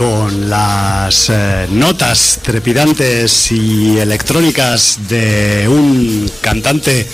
con las eh, notas trepidantes y electrónicas de un cantante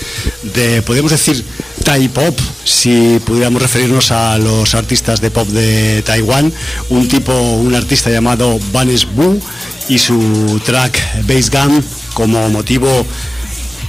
de, podríamos decir, Thai pop, si pudiéramos referirnos a los artistas de pop de Taiwán, un tipo, un artista llamado Vanes Wu y su track Bass Gun como motivo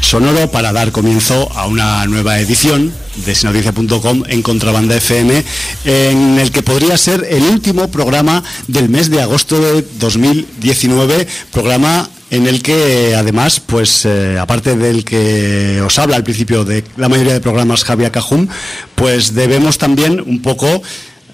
sonoro para dar comienzo a una nueva edición de en Contrabanda FM, en el que podría ser el último programa del mes de agosto de 2019, programa en el que además, pues eh, aparte del que os habla al principio de la mayoría de programas Javier Cajum, pues debemos también un poco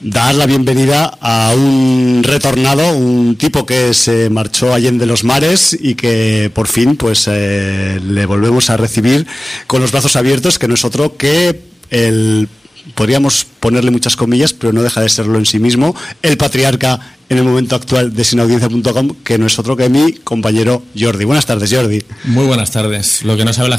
dar la bienvenida a un retornado, un tipo que se marchó allende los mares y que por fin pues eh, le volvemos a recibir con los brazos abiertos, que no es otro que el podríamos ponerle muchas comillas, pero no deja de serlo en sí mismo, el patriarca en el momento actual de sinaudiencia.com, que no es otro que mi compañero Jordi. Buenas tardes, Jordi. Muy buenas tardes. Lo que no sabe la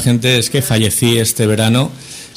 gente es que fallecí este verano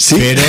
pero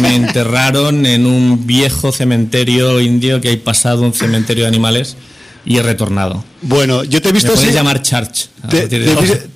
me enterraron en un viejo cementerio indio que hay pasado, un cementerio de animales, y he retornado. Bueno, yo te he visto Me así. llamar Church. Te,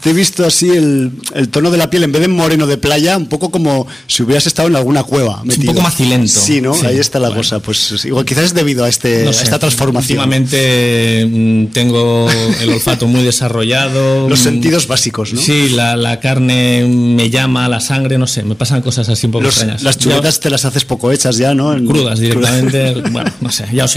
he visto así el, tono de la piel, en vez de moreno de playa, un poco como si hubieras estado en alguna cueva. un poco macilento. Sí, ¿no? Ahí está la cosa. Pues igual, quizás es debido a, este, esta transformación. Últimamente mm, tengo el olfato muy desarrollado. Los sentidos básicos, ¿no? Sí, la, carne me llama, la sangre, no sé, me pasan cosas así un poco extrañas. Las chuletas te las haces poco hechas ya, ¿no? crudas directamente. bueno, no sé, ya os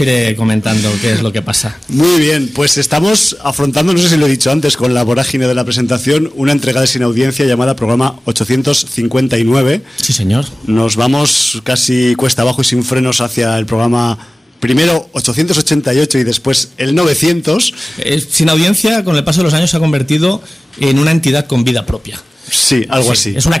iré comentando qué es lo que pasa. Muy bien, pues estamos afrontando, no sé si lo he dicho antes, con la vorágine de la presentación, una entrega de sin audiencia llamada programa 859. Sí, señor. Nos vamos casi cuesta abajo y sin frenos hacia el programa primero 888 y después el 900. Eh, sin audiencia, con el paso de los años, se ha convertido en una entidad con vida propia. Sí, algo así. Es una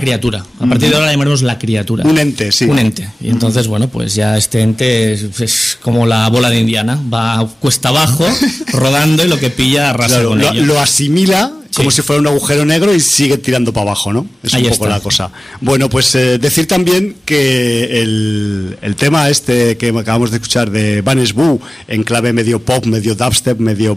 criatura. A partir de ahora la llamaremos la criatura. Un ente, sí. Un ente. Y entonces, bueno, pues ya este ente es, como la bola de Indiana. Va cuesta abajo, rodando y lo que pilla arrasa con lo, ello. Lo asimila como si fuera un agujero negro y sigue tirando para abajo, ¿no? Es un poco la cosa. Bueno, pues eh, decir también que el, tema este que acabamos de escuchar de Vanes Boo, en clave medio pop, medio dubstep, medio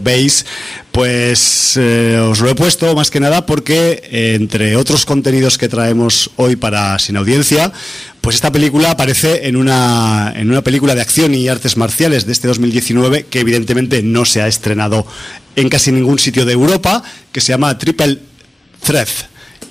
bass, pues eh, os lo he puesto más que nada porque eh, entre otros contenidos que traemos hoy para Sin Audiencia, pues esta película aparece en una, en una película de acción y artes marciales de este 2019 que evidentemente no se ha estrenado en casi ningún sitio de Europa, que se llama Triple Threat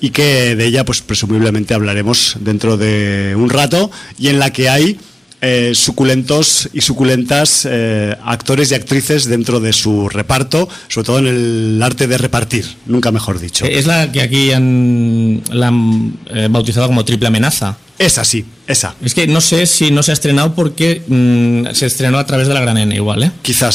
y que de ella pues presumiblemente hablaremos dentro de un rato y en la que hay eh, suculentos y suculentas eh, actores y actrices dentro de su reparto, sobre todo en el arte de repartir, nunca mejor dicho. Es la que aquí han, la han eh, bautizado como triple amenaza. Esa sí, esa. Es que no sé si no se ha estrenado porque mm, se estrenó a través de la Gran N igual, ¿eh? Quizás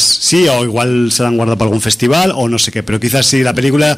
sí, o igual se la han guardado para algún festival o no sé qué, pero quizás sí, la película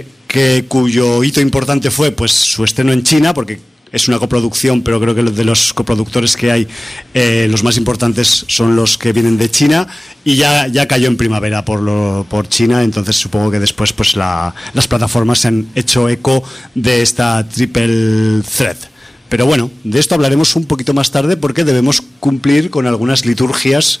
que, cuyo hito importante fue pues su estreno en China, porque es una coproducción, pero creo que de los coproductores que hay, eh, los más importantes son los que vienen de China y ya, ya cayó en primavera por, lo, por China, entonces supongo que después pues las plataformas se han hecho eco de esta triple threat. Pero bueno, de esto hablaremos un poquito más tarde porque debemos cumplir con algunas liturgias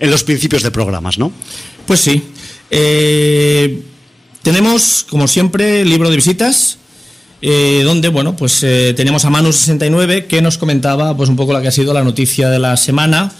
en los principios de programas, ¿no? Pues sí. Eh, tenemos, como siempre, libro de visitas eh, donde bueno pues eh, teníamos a Manu69 que nos comentaba pues un poco la que ha sido la noticia de la semana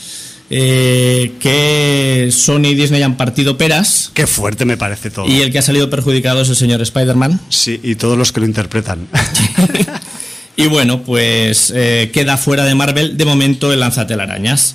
eh, que Sony y Disney han partido peras. Qué fuerte me parece todo. Y el que ha salido perjudicado es el señor Spider-Man. Sí, y todos los que lo interpretan. y bueno, pues queda fuera de Marvel de momento el lanzatelarañas.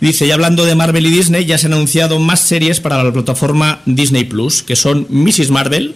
Dice, y hablando de Marvel y Disney, ya se han anunciado más series para la plataforma Disney Plus, que son Mrs. Marvel,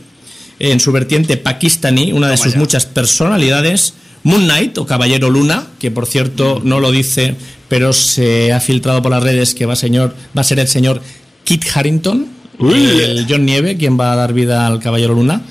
en su vertiente pakistaní, una de sus muchas personalidades, Moon Knight o Caballero Luna, que por cierto no lo dice, pero se ha filtrado por las redes que va, señor, va a ser el señor Kit Harrington, el John Nieve, quien va a dar vida al Caballero Luna.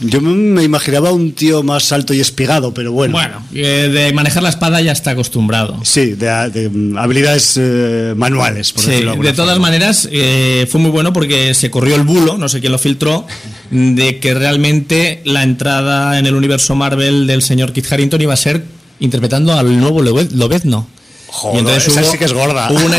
Yo me imaginaba un tío más alto y espigado, pero bueno. Bueno, eh, de manejar la espada ya está acostumbrado. Sí, de, mm, habilidades eh, manuales, por sí, De todas maneras, eh, fue muy bueno porque se corrió el bulo, no sé quién lo filtró, de que realmente la entrada en el universo Marvel del señor Kit Harrington iba a ser interpretando al nuevo Lobezno. Joder, esa sí que es gorda. Hubo una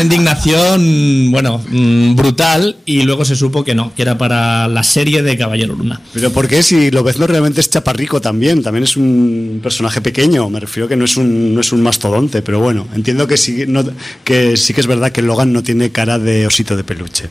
indignación, bueno, mm, brutal y luego se supo que no, que era para la serie de Caballero Luna. Pero ¿por qué si Lobezno realmente es chaparrico también? También es un personaje pequeño, me refiero que no es un, no es un mastodonte, pero bueno, entiendo que sí, no, que sí que es verdad que Logan no tiene cara de osito de peluche.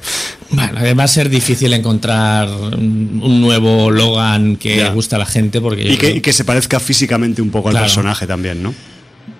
Bueno, va a ser difícil encontrar un nuevo Logan que Ya. guste a la gente porque... Y que, creo- y que se parezca físicamente un poco Claro. al personaje también, ¿no?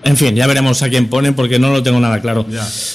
En fin, ya veremos a quién ponen porque no lo tengo nada claro.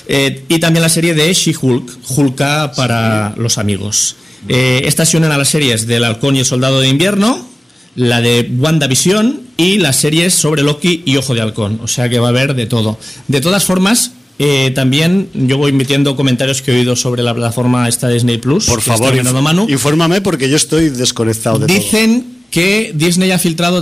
Eh, y también la serie de She-Hulk, Hulka para los amigos. Eh, estas se unen a las series del Halcón y el Soldado de Invierno, la de WandaVision y las series sobre Loki y Ojo de Halcón. O sea que va a haber de todo. De todas formas, eh, también yo voy metiendo comentarios que he oído sobre la plataforma esta de Disney Plus. Por favor, inf- Manu. infórmame porque yo estoy desconectado de todo. Dicen que Disney ha filtrado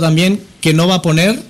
también que no va a poner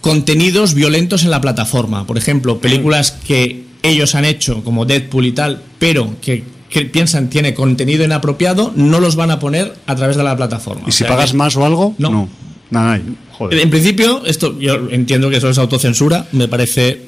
contenidos violentos en la plataforma. Por ejemplo, películas que ellos han hecho, como Deadpool y tal, pero que, que piensan tiene contenido inapropiado, no los van a poner a través de la plataforma. ¿Y O si sea pagas que- más o algo? No. Nada, nada, joder. En principio, esto yo entiendo que eso es autocensura, me parece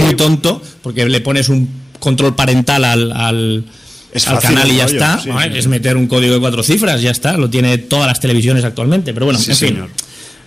muy tonto, porque le pones un control parental al, al, Es al fácil canal y ya rollo, está. sí, ¿no? sí. Es meter un código de cuatro cifras, ya está. Lo tiene todas las televisiones actualmente. Pero bueno, Sí, en fin. señor.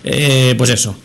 Eh, pues eso.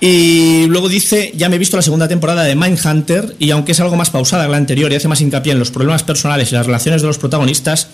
Y luego dice, ya me he visto la segunda temporada de Mindhunter y aunque es algo más pausada que la anterior y hace más hincapié en los problemas personales y las relaciones de los protagonistas,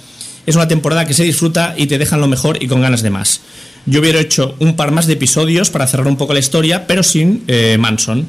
es una temporada que se disfruta y te dejan lo mejor y con ganas de más. Yo hubiera hecho un par más de episodios para cerrar un poco la historia, pero sin eh, Manson,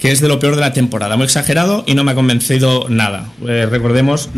que es de lo peor de la temporada. Muy exagerado y no me ha convencido nada. Eh, recordemos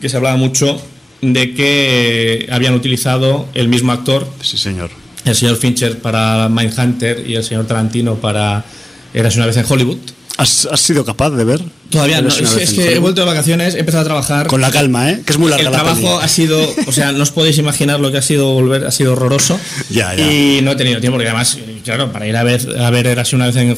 que se hablaba mucho de que habían utilizado el mismo actor Sí, señor. El señor Fincher para Mindhunter y el señor Tarantino para Eras una vez en Hollywood. ¿Has, has sido capaz de ver? Todavía no, es, que he vuelto de vacaciones, he empezado a trabajar. Con la calma, ¿eh? Que es muy larga el la trabajo ha sido, o sea, no os podéis imaginar lo que ha sido volver, ha sido horroroso. Ya, ya. Y no he tenido tiempo, porque además, claro, para ir a ver, a ver Eras una vez en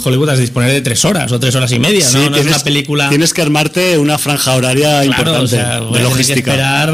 Hollywood has de disponer de tres horas o tres horas y media, Sí, ¿no? No es una película. Tienes que armarte una franja horaria Claro, importante o sea, voy de a tener que logística. esperar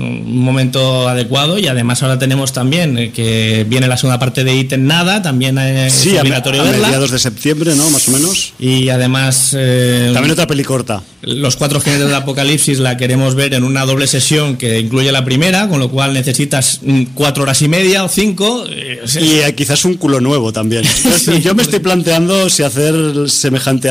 un momento adecuado y además ahora tenemos también eh, que viene la segunda parte de IT en nada, también eh, Sí, a, obligatorio a verla. mediados de septiembre, ¿no? Más o menos. Y además eh, También otra peli corta. los cuatro jinetes del apocalipsis la queremos ver en una doble sesión que incluye la primera, con lo cual necesitas mm, cuatro horas y media o cinco. Y eh, quizás un culo nuevo también. Sí. Yo me estoy planteando si hacer semejante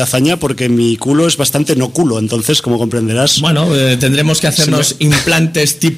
hazaña porque mi culo es bastante no culo, entonces como comprenderás, Bueno, eh, tendremos que hacernos implantes tipo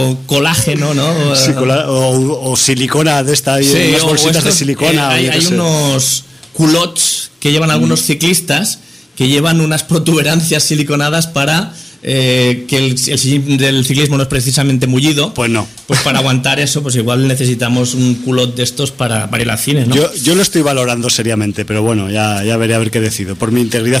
colágeno, ¿no? sí, o, o silicona de esta, Sí, unas bolsitas de silicona. eh, o hay unos culottes que llevan algunos ciclistas que llevan unas protuberancias siliconadas para eh, que el, el sillín del ciclismo no es precisamente mullido. Pues no. Pues para aguantar eso, pues igual necesitamos un culot de estos para, para ir al cine, ¿no? Yo, yo lo estoy valorando seriamente, pero bueno, ya, ya veré a ver qué decido. Por mi integridad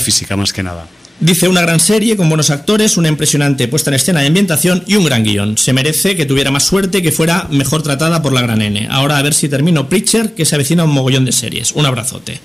física más que nada. Dice una gran serie con buenos actores, una impresionante puesta en escena y ambientación y un gran guion. Se merece que tuviera más suerte, que fuera mejor tratada por la gran N. Ahora a ver si termino Preacher, que se avecina un mogollón de series. Un abrazote.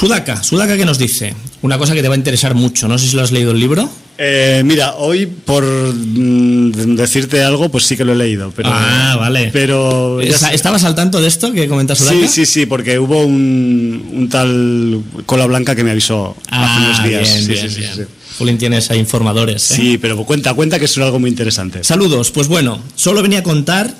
Sudaka, Sudaka que nos dice una cosa que te va a interesar mucho. No sé si lo has leído el libro. Eh, mira, hoy por mm, decirte algo, pues sí que lo he leído, pero ah, vale. pero ¿Estabas al tanto de esto que comenta Sudaka? Sí, sí, sí, porque hubo un, un tal Cola Blanca que me avisó hace Ah, unos días. bien, Sí, bien, sí, sí, bien. sí. Tienes a informadores. ¿eh? Sí, pero cuenta, cuenta que es algo muy interesante. Saludos, pues bueno, solo venía a contar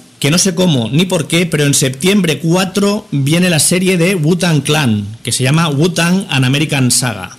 que no sé cómo ni por qué, pero en septiembre 4 viene la serie de Wu-Tang Clan, que se llama Wu-Tang An American Saga,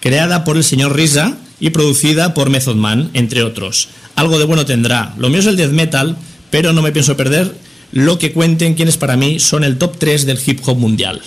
creada por el señor Risa y producida por Method Man, entre otros. Algo de bueno tendrá. Lo mío es el death metal, pero no me pienso perder lo que cuenten quienes para mí son el top 3 del hip hop mundial.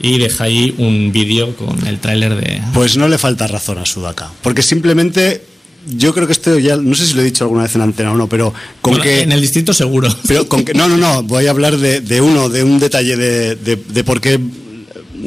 Y deja ahí un vídeo con el tráiler de... Pues no le falta razón a Sudaka, porque simplemente yo creo que esto ya, no sé si lo he dicho alguna vez en antena o no, pero con Bueno, que... En el distrito seguro. Pero con que, no, no, no, voy a hablar de, de uno, de un detalle de, de, de por qué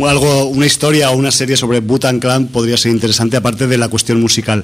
algo, una historia o una serie sobre Butan Clan podría ser interesante, aparte de la cuestión musical.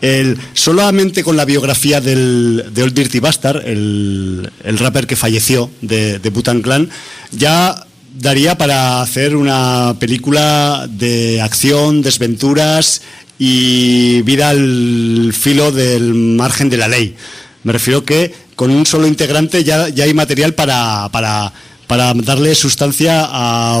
El, solamente con la biografía del, de Old Dirty Bastard, el, el rapper que falleció de, de Butan Clan, ya daría para hacer una película de acción, desventuras y vida al filo del margen de la ley. Me refiero que con un solo integrante ya, ya hay material para, para, para darle sustancia a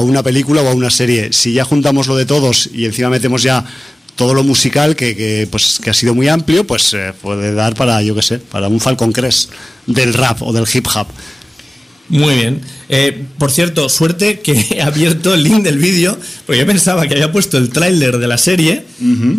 una película o a una serie. Si ya juntamos lo de todos y encima metemos ya todo lo musical que, que, pues, que ha sido muy amplio, pues eh, puede dar para, yo qué sé, para un Falcon Crest del rap o del hip hop. Muy bien. Eh, por cierto, suerte que he abierto el link del vídeo, porque yo pensaba que había puesto el tráiler de la serie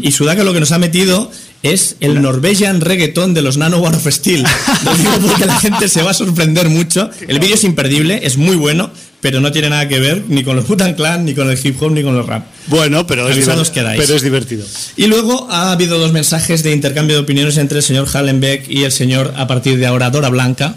y Sudaka lo que nos ha metido es el Norwegian Reggaeton de los Nano War of Steel. Lo digo porque la gente se va a sorprender mucho. El vídeo es imperdible, es muy bueno, pero no tiene nada que ver ni con los Butan Clan, ni con el hip hop, ni con el rap. Bueno, pero es, pero es divertido. Y luego ha habido dos mensajes de intercambio de opiniones entre el señor Hallenbeck y el señor, a partir de ahora, Dora Blanca.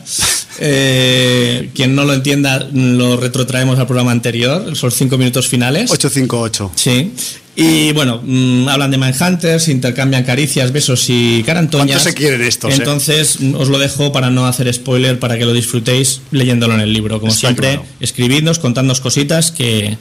Eh, quien no lo entienda, lo retrotraemos al programa anterior, esos cinco minutos finales. 858. Sí. Y bueno, mm, hablan de Manhunters, intercambian caricias, besos y carantoñas. ¿Cuánto se quieren estos, eh? Entonces, mm, os lo dejo para no hacer spoiler, para que lo disfrutéis leyéndolo en el libro. Como Está siempre, claro. escribidnos, contadnos cositas que,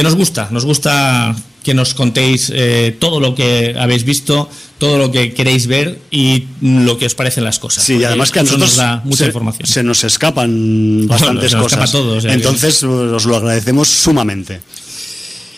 que nos gusta. Nos gusta que nos contéis eh, todo lo que habéis visto, todo lo que queréis ver y lo que os parecen las cosas. Sí, y además que a nosotros nos da mucha se, información. se nos escapan bastantes se nos escapa cosas. todo, o sea que- Entonces os lo agradecemos sumamente.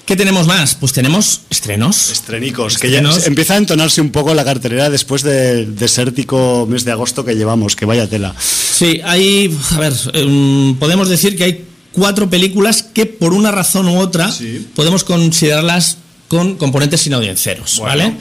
¿Qué tenemos más? Pues tenemos estrenos. Estrenicos, que ya empieza a entonarse un poco la cartelera después del desértico mes de agosto que llevamos, que vaya tela. Sí, hay, a ver, em, podemos decir que hay cuatro películas que por una razón u otra Sí. podemos considerarlas con componentes sinaudiencieros, Bueno. ¿vale?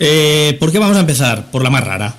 Eh, ¿Por qué vamos a empezar? Por la más rara.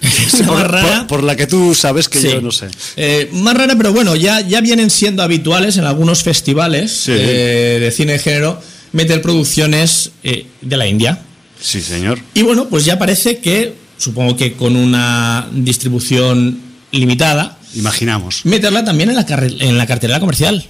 la Por, más rara. por- por la que tú sabes que Sí. yo no sé. Eh, más rara, pero bueno, ya, ya vienen siendo habituales en algunos festivales Sí. eh, de cine de género meter producciones eh, de la India. Sí, señor. Y bueno, pues ya parece que, supongo que con una distribución limitada, Imaginamos. meterla también en la, en la cartelera comercial.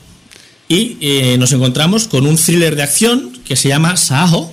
Y eh, nos encontramos con un thriller de acción que se llama Saaho.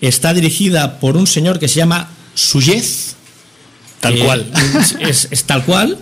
Está dirigida por un señor que se llama Suyez. Tal Eh, cual. Es, es tal cual.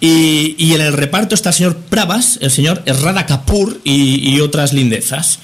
Y, y en el reparto está el señor Pravas, el señor Errada Kapoor y, y otras lindezas.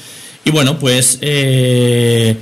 Y bueno, pues. Eh,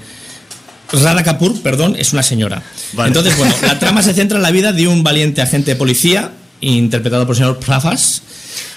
Kapoor, perdón, es una señora. Vale. Entonces, bueno, la trama se centra en la vida de un valiente agente de policía, interpretado por el señor Pravas,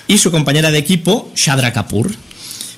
y su compañera de equipo, Shadra Kapoor.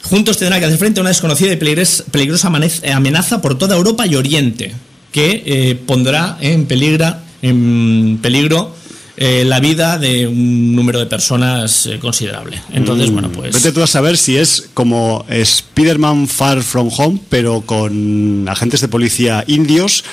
Juntos tendrán que hacer frente a una desconocida y peligrosa amanez- amenaza por toda Europa y Oriente, que eh, pondrá en, peligra, en peligro eh, la vida de un número de personas eh, considerable. Entonces, bueno, pues... Vete tú a saber si es como Spider-Man Far From Home, pero con agentes de policía indios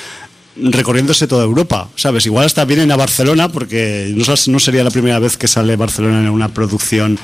recorriéndose toda Europa, ¿sabes? Igual hasta vienen a Barcelona, porque no, sería la primera vez que sale Barcelona en una producción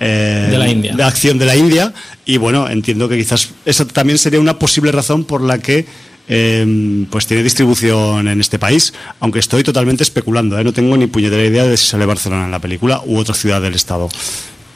eh, De la India. de acción de la India, y bueno, entiendo que quizás esa también sería una posible razón por la que eh, pues tiene distribución en este país, aunque estoy totalmente especulando, ¿eh? no tengo ni puñetera idea de si sale Barcelona en la película u otra ciudad del estado.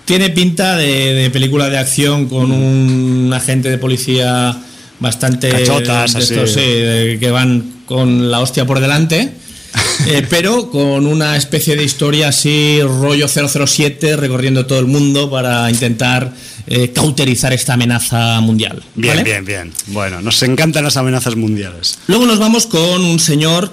Tiene pinta de, de película de acción con un agente de policía bastante Cachotas, de así. estos, sí, de- que van con la hostia por delante. eh, pero con una especie de historia así, rollo 007, recorriendo todo el mundo para intentar eh, cauterizar esta amenaza mundial. Bien, ¿vale? bien, bien. Bueno, nos encantan las amenazas mundiales. Luego nos vamos con un señor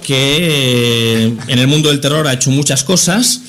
que eh, en el mundo del terror ha hecho muchas cosas,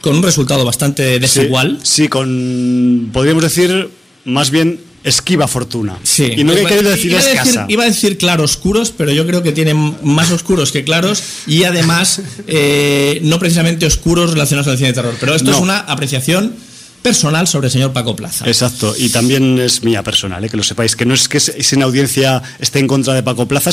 con un resultado bastante desigual. Sí, sí, con, podríamos decir, más bien esquiva fortuna. Sí. Y no he Iba- querido decir iba a escasa. iba a decir claroscuros, pero yo creo que tienen más oscuros que claros y además eh, no precisamente oscuros relacionados con el cine de terror. Pero esto No. es una apreciación personal sobre el señor Paco Plaza. Exacto, y también es mía personal, ¿eh? que lo sepáis, que no es que sin audiencia esté en contra de Paco Plaza,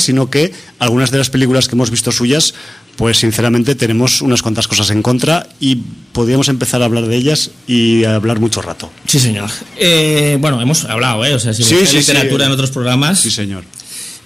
sino que algunas de las películas que hemos visto suyas, pues sinceramente tenemos unas cuantas cosas en contra y podríamos empezar a hablar de ellas y a hablar mucho rato. Sí, señor. Eh, bueno, hemos hablado, ¿eh? O sea, si Sí, sí, sí. en otros programas. Sí, señor.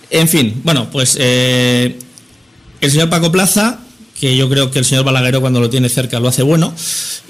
En fin, bueno, pues eh, el señor Paco Plaza, que yo creo que el señor Balagueró cuando lo tiene cerca lo hace bueno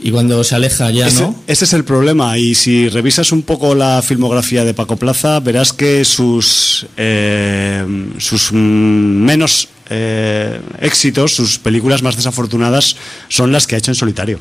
y cuando se aleja ya Ese, no. ese es el problema y si revisas un poco la filmografía de Paco Plaza verás que sus eh, sus mm, menos eh, éxitos, sus películas más desafortunadas son las que ha hecho en solitario.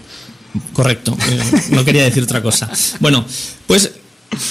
Correcto, eh, no quería decir otra cosa. Bueno, pues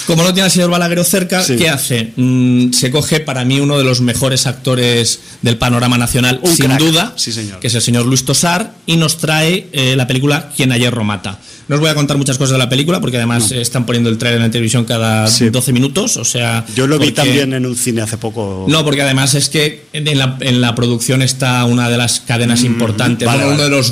como no tiene al señor Balagueró cerca, Sí. ¿qué hace? Mm, se coge para mí uno de los mejores actores del panorama nacional, Un sin crack, duda, sí, señor. que es el señor Luis Tosar, y nos trae eh, la película Quien a hierro mata. No os voy a contar muchas cosas de la película porque además están poniendo el trailer en la televisión cada Sí. 12 minutos, o sea... Yo lo vi también en un cine hace poco. No, porque además es que en la, en la producción está una de las cadenas importantes, Mm, vale, bueno, uno vale. de los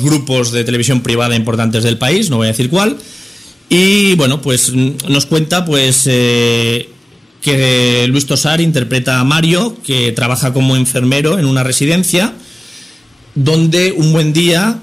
grupos de televisión privada importantes del país, no voy a decir cuál. Y bueno, pues mm, nos cuenta pues eh, que Luis Tosar interpreta a Mario, que trabaja como enfermero en una residencia, donde un buen día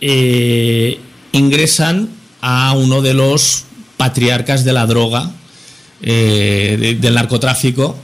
eh, ingresan a uno de los patriarcas de la droga, eh, de- del narcotráfico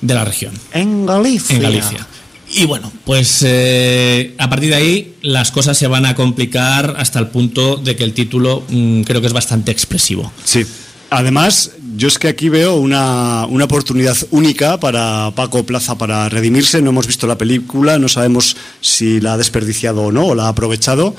de la región En Galicia. en Galicia. Y bueno, pues eh, a partir de ahí las cosas se van a complicar hasta el punto de que el título mm, creo que es bastante expresivo. Sí. Además, yo es que aquí veo una, una oportunidad única para Paco Plaza para redimirse. No hemos visto la película, no sabemos si la ha desperdiciado o no, o la ha aprovechado,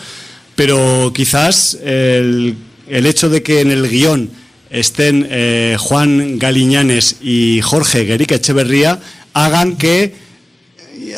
pero quizás el, el hecho de que en el guion estén eh, Juan Galiñanes y Jorge Guerica Echeverría hagan que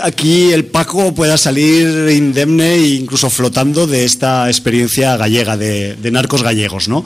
aquí el Paco pueda salir indemne e incluso flotando de esta experiencia gallega, de, narcos gallegos, ¿no?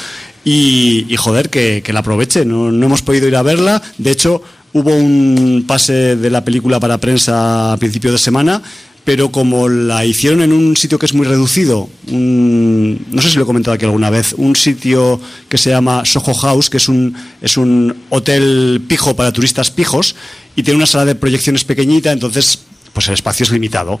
Y, y, joder, que, que la aproveche. No, no hemos podido ir a verla. De hecho, hubo un pase de la película para prensa a principio de semana, pero como la hicieron en un sitio que es muy reducido, un- no sé si lo he comentado aquí alguna vez, un sitio que se llama Soho House, que es un, es un hotel pijo para turistas pijos, y tiene una sala de proyecciones pequeñita, entonces pues el espacio es limitado.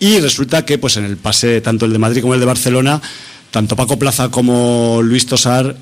Y resulta que pues en el pase, tanto el de Madrid como el de Barcelona, tanto Paco Plaza como Luis Tosar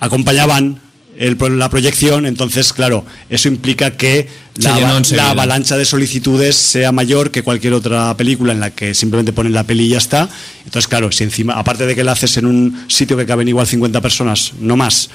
acompañaban el la proyección, entonces, claro, eso implica que la, la avalancha de solicitudes sea mayor que cualquier otra película en la que simplemente ponen la peli y ya está. Entonces, claro, si encima, aparte de que la haces en un sitio que caben igual 50 personas, no más,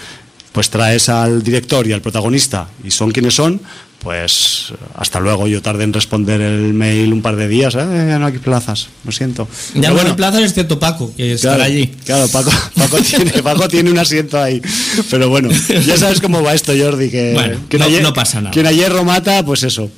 pues traes al director y al protagonista y son quienes son, pues hasta luego. Yo tardé en responder el mail un par de días, ¿eh? ya no hay plazas, lo siento. Ya Pero no hay plazas excepto Paco, que estará Claro, allí. claro, Paco, Paco, tiene, Paco tiene un asiento ahí. Pero bueno, ya sabes cómo va esto, Jordi. Que, Bueno, quien no- ayer- no pasa nada. Quien a hierro mata, pues eso.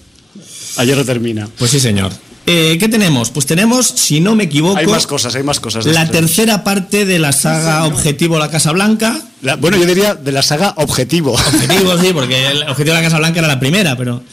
A hierro termina. Pues sí, señor. Eh, ¿Qué tenemos? Pues tenemos, si no me equivoco, Hay más cosas, hay más cosas. la esto. tercera parte de la saga Objetivo La Casa Blanca. La- bueno, yo diría de la saga Objetivo. Objetivo, sí, porque el Objetivo de la Casa Blanca era la primera, pero.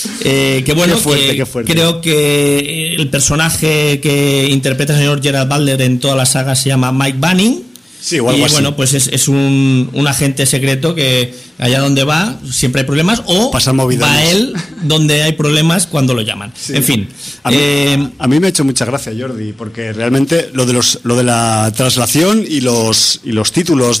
eh, que bueno, Qué fuerte, que qué fuerte. creo que el personaje que interpreta el señor Gerald Butler en toda la saga se llama Mike Banning. Sí, o algo y así. bueno, pues es, es un, un agente secreto que allá donde va siempre hay problemas o Pasan va él donde hay problemas cuando lo llaman. Sí. En fin. A mí, eh, a mí me ha hecho mucha gracia, Jordi, porque realmente lo de los lo de la traslación y los y los títulos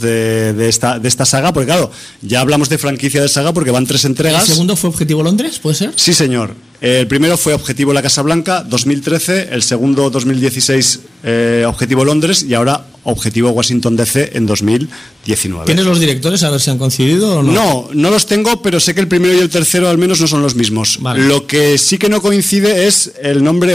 de, de esta de esta saga, porque claro, ya hablamos de franquicia de saga porque van tres ¿El entregas. segundo fue Objetivo Londres? ¿Puede ser? Sí, señor. El primero fue Objetivo La Casa Blanca, 2013. El segundo, 2016, eh, Objetivo Londres. Y ahora Objetivo Washington DC en 2019. ¿Tienes los directores a ver si han coincidido o no? No, no los tengo, pero sé que el primero y el tercero al menos no son los mismos. Vale. Lo que sí que no coincide es el nombre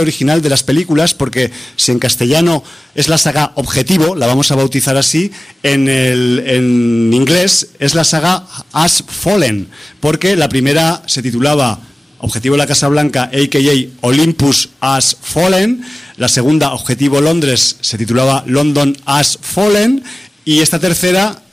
original de las películas, porque si en castellano es la saga Objetivo, la vamos a bautizar así, en, el, en inglés es la saga As Fallen, porque la primera se titulaba Objetivo La Casa Blanca, a.k.a. Olympus As Fallen, la segunda Objetivo Londres se titulaba London As Fallen, y esta tercera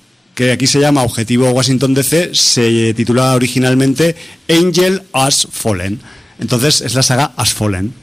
que aquí se llama Objetivo Washington DC, se titula originalmente Angel As Fallen. Entonces es la saga As Fallen,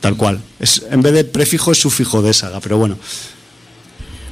tal cual. Es, en vez de prefijo es sufijo de saga, pero bueno.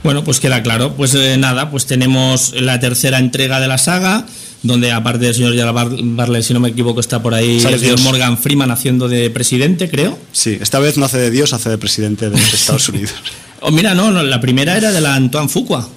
Bueno, pues queda claro. Pues eh, nada, pues tenemos la tercera entrega de la saga, donde aparte del señor Bar- Barley, si no me equivoco, está por ahí el señor. Morgan Freeman haciendo de presidente, creo. Sí, esta vez no hace de Dios, hace de presidente de los Estados Unidos. Oh, mira, no, no, la primera era de la Antoine Fuqua.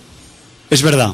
Es verdad.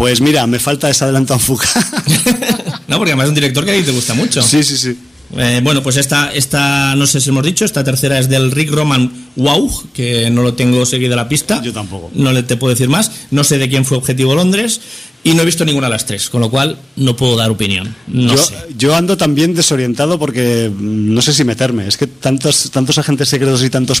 Pues mira, me falta esa adelanto Fuca. no, porque además es un director que a ti te gusta mucho. sí, sí, sí. Eh, bueno, pues esta, esta, no sé si hemos dicho, esta tercera es del Rick Roman Wow, que no lo tengo seguido a la pista. Yo tampoco. No le te puedo decir más. No sé de quién fue Objetivo Londres y no he visto ninguna de las tres, con lo cual no puedo dar opinión. No yo, sé. yo ando también desorientado porque mm, no sé si meterme. Es que tantos, tantos agentes secretos y tantos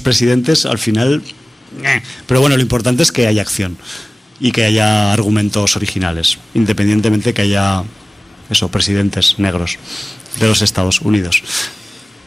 presidentes, al final. eh. Pero bueno, lo importante es que haya acción y que haya argumentos originales, independientemente que haya eso, presidentes negros de los Estados Unidos.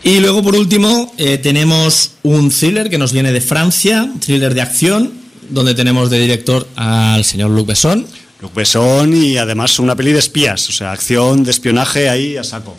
Y luego, por último, eh, tenemos un thriller que nos viene de Francia, thriller de acción, donde tenemos de director al señor Luc Besson. Luc Besson y además una peli de espías, o sea, acción de espionaje ahí a saco.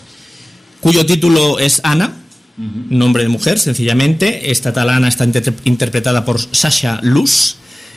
Cuyo título es Ana, nombre de mujer, sencillamente. Esta tal Ana está inter interpretada por Sasha Luz.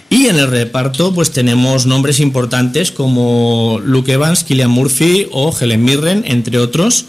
Y en el reparto, pues tenemos nombres importantes como Luke Evans, Killian Murphy o Helen Mirren, entre otros.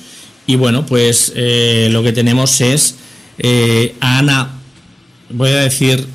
Y bueno, pues eh, lo que tenemos es eh, a Ana, voy a decir,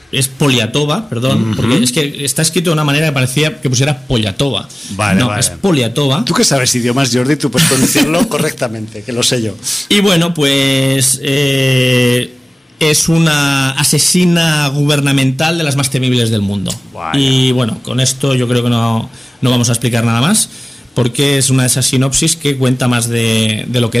es Poliatova, perdón, porque es que está escrito de una manera que parecía que pusiera Poliatova. Vale, no, vale. es Poliatova. Tú que sabes idiomas, Jordi, tú puedes pronunciarlo correctamente, que lo sé yo. Y bueno, pues eh, es una asesina gubernamental de las más temibles del mundo. Vaya. Y bueno, con esto yo creo que no, no vamos a explicar nada más. Porque es una de esas sinopsis que cuenta más de, de lo que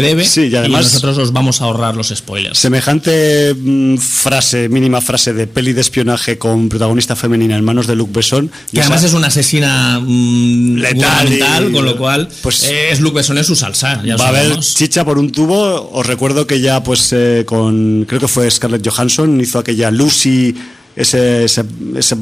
debe. Sí, y además- nosotros os vamos a ahorrar los spoilers. Semejante mm, frase, mínima frase de peli de espionaje con protagonista femenina en manos de Luc Besson. Que además es una asesina mm, Letal y- con lo cual pues- eh, es Luke Besson en su salsa. Ya Va a haber chicha por un tubo. Os recuerdo que ya, pues, eh, con. Creo que fue Scarlett Johansson, hizo aquella Lucy. Ese, ese, ese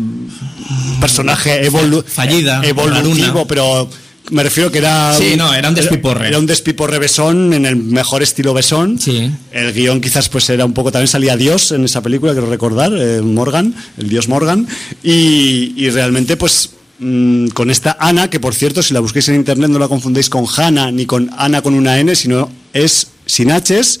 personaje evolu- Fallida, evolutivo, pero me refiero que era. Sí, no, era un despiporre. Era un despiporre besón en el mejor estilo besón. Sí. El guion quizás pues era un poco. También salía Dios en esa película, quiero recordar, eh, Morgan, el dios Morgan. Y, y realmente, pues. mm, Con esta Ana, que por cierto, si la busquéis en internet no la confundéis con Hannah ni con Ana con una N, sino es sin H's,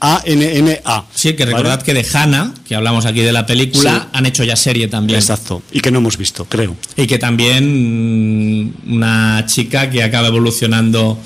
A-N-N-A. Sí, que ¿vale? recordad que de Hannah, que hablamos aquí de la película, Sí. han hecho ya serie también. Exacto. Y que no hemos visto, creo. Y que también mm, una chica que acaba evolucionando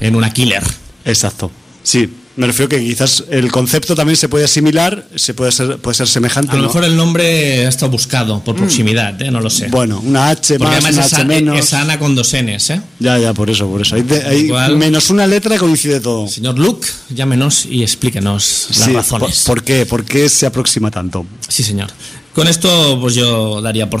en una killer. Exacto. Sí. Me refiero que quizás el concepto también se puede asimilar, se puede ser, puede ser semejante. A lo ¿no? mejor el nombre ha estado buscado por proximidad, ¿eh? no lo sé. Bueno, una H Porque más, una es, H a- menos. es Ana con dos Ns, ¿eh? Ya, ya, por eso, por eso. Hay, de- hay Igual. menos una letra coincide todo. Señor Luke, llámenos y explíquenos las Sí, razones. ¿por, por qué? ¿Por qué se aproxima tanto? Sí, señor. Con esto, pues yo daría por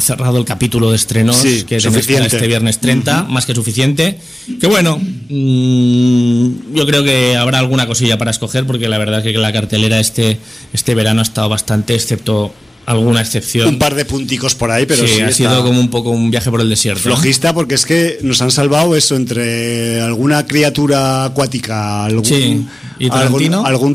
cerrado el capítulo de estrenos Sí, que para este viernes 30, más que suficiente. Que bueno, mm, yo creo que habrá alguna cosilla para escoger, porque la verdad es que la cartelera este, este verano ha estado bastante, excepto alguna excepción. Un par de punticos por ahí, pero sí, sí, ha sido como un poco un viaje por el desierto. flojista porque es que nos han salvado eso entre alguna criatura acuática, algún, Sí, ¿y algún, algún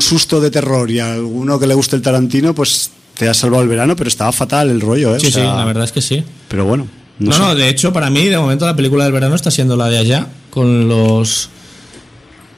susto de terror y alguno que le guste el Tarantino, pues te ha salvado el verano, pero estaba fatal el rollo, ¿eh? Sí, O sea, sí, la verdad es que sí. Pero bueno, no, No, sé. no, de hecho, para mí, de momento, la película del verano está siendo la de allá, con los.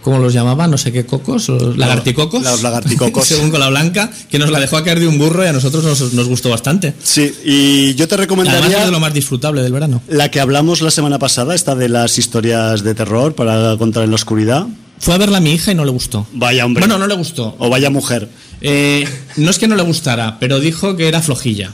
¿Cómo los llamaban? No sé qué cocos, los lagarticocos. los lagarticocos. Según con la blanca, que nos la dejó a caer de un burro y a nosotros nos, nos gustó bastante. Sí, y yo te Además, recomendaría es de lo más disfrutable del verano. la que hablamos la semana pasada, esta de las historias de terror para contar en la oscuridad. Fue a verla a mi hija y no le gustó. Vaya hombre. Bueno, no le gustó. O vaya mujer. Eh, no es que no le gustara, pero dijo que era flojilla.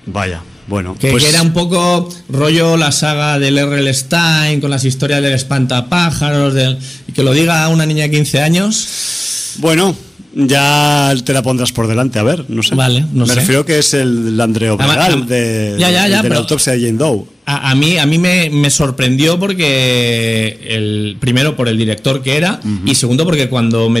Vaya. Bueno, Que, pues que era un poco rollo la saga del R.L. Stein con las historias del espantapájaros del, y que lo diga una niña de 15 años. bueno, ya te la pondrás por delante, a ver, no sé. Vale, no Me sé. refiero que es el Además- Obregal de, Ya, ya, ya, el de la autopsia de Jane Doe. A, a mí, a mí me, me sorprendió porque, el, primero, por el director que era, y segundo, porque cuando me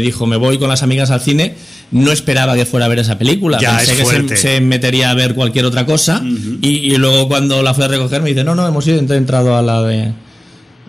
dijo me voy con las amigas al cine, no esperaba que fuera a ver esa película. Ya, Pensé es que se, se metería a ver cualquier otra cosa, y, y luego cuando la fui a recoger me dice, no, no, hemos ido, he entrado a la de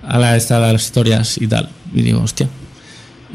a la esta de las historias y tal. Y digo, hostia.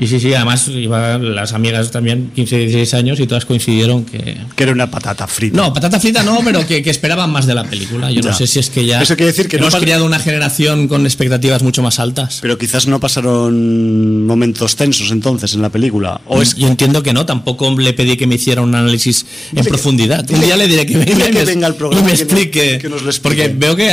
Y sí, sí, además iban las amigas también, 15, 16 años, y todas coincidieron que... Que era una patata frita. No, patata frita no, pero que, que esperaban más de la película. Yo Ya. no sé si es que ya Eso quiere decir que no hemos pas- creado una generación con expectativas mucho más altas. Pero quizás no pasaron momentos tensos entonces en la película. O es Yo entiendo que no, tampoco le pedí que me hiciera un análisis en que- profundidad. Un día le diré que, venga que me- venga al programa y me que no- explique. que nos lo explique. Porque veo que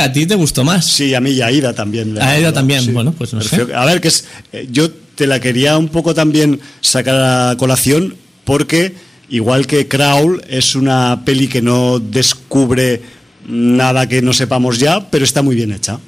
a ti te gustó más. Sí, a mí y a Aida también. A agradó, también, bueno, pues no sé. A ver, que es, eh, yo te la quería un poco también sacar a colación porque, igual que Crawl, es una peli que no descubre nada que no sepamos ya, pero está muy bien hecha.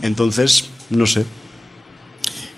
Entonces, no sé.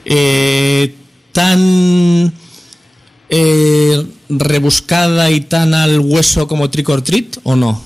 Eh, tan eh, rebuscada y tan al hueso como Trick or Treat o no?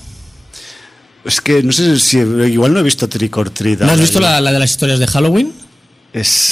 Es que no sé si igual no he visto Trick or Treat. ¿No has visto la, la de las historias de Halloween?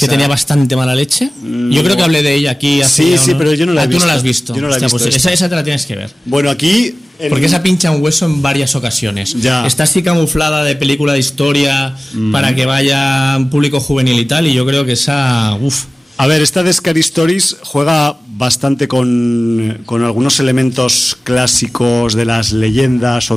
Que tenía bastante mala leche. Yo creo que hablé de ella aquí. hace Sí, sí, unos- pero yo no la he Ah, tú no la has visto. visto. Yo no la he Hostia, visto pues esa, esa te la tienes que ver. Bueno, aquí Porque esa pincha un hueso en varias ocasiones. Ya. Está así camuflada de película de historia para que vaya un público juvenil y tal, y yo creo que esa. Uf. A ver, esta de Scary Stories juega bastante con, con algunos elementos clásicos de las leyendas o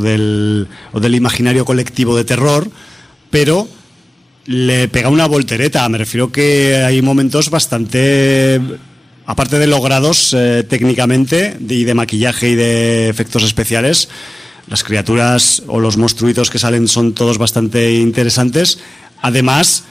del, o del imaginario colectivo de terror, pero le pega una voltereta. Me refiero que hay momentos bastante, aparte de logrados eh, técnicamente y de maquillaje y de efectos especiales, las criaturas o los monstruitos que salen son todos bastante interesantes. Además,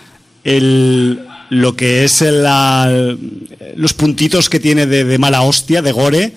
el, lo que es la- los puntitos que tiene de, de mala hostia, de gore,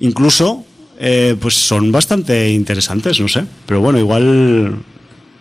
incluso, eh, pues son bastante interesantes, no sé. Pero bueno, igual,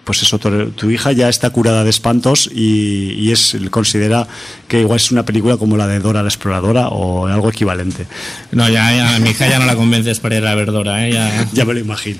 pues eso, tu, tu hija ya está curada de espantos y, y es considera que igual es una película como la de Dora la Exploradora o algo equivalente. No, ya, ya, a mi hija ya no la convences para ir a ver Dora, ¿eh? Ya. Ya me lo imagino.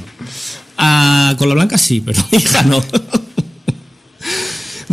Ah, con la blanca sí, pero mi hija no.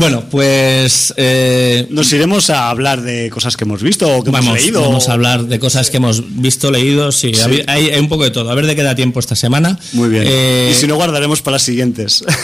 Bueno, pues. eh, Nos iremos a hablar de cosas que hemos visto o que vamos, hemos leído. vamos a hablar de cosas que hemos visto, leído. Sí, Sí. Hay, hay- hay un poco de todo. A ver de qué da tiempo esta semana. Muy bien. Eh, y si no, guardaremos para las siguientes.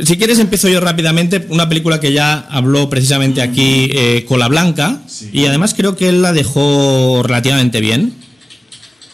Si quieres, empiezo yo rápidamente. Una película que ya habló precisamente aquí eh, Cola Blanca. Y además creo que él la dejó relativamente bien.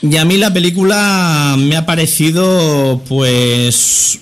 Y a mí la película me ha parecido, pues,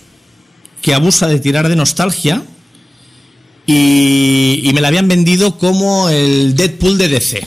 que abusa de tirar de nostalgia. Y, y me la habían vendido como el Deadpool de DC.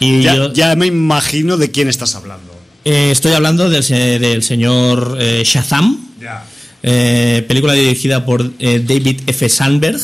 Y ya, yo- ya me imagino de quién estás hablando. eh, estoy hablando del, se- del señor eh, Shazam. Ya. Eh, película dirigida por eh, David F. Sandberg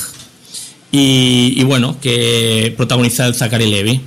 y, y bueno, que protagoniza el Zachary Levy.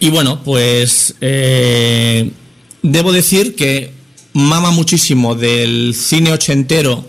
Y bueno, pues debo decir que mama muchísimo del cine ochentero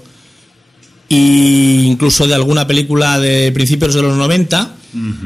e incluso de alguna película de principios de los 90.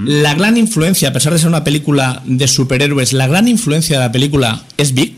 La gran influencia, a pesar de ser una película de superhéroes, la gran influencia de la película es Big.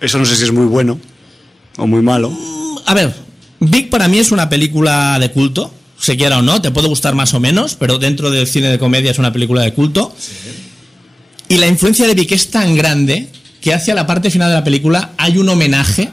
Eso no sé si es muy bueno o muy malo. A ver, Big para mí es una película de culto, se quiera o no, te puede gustar más o menos, pero dentro del cine de comedia es una película de culto. Y la influencia de Big es tan grande que hacia la parte final de la película hay un homenaje,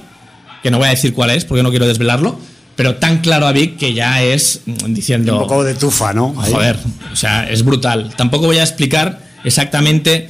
que no voy a decir cuál es porque no quiero desvelarlo, pero tan claro a Big que ya es mm, diciendo... Un poco de tufa, ¿no? Ahí. Joder, o sea, es brutal. Tampoco voy a explicar exactamente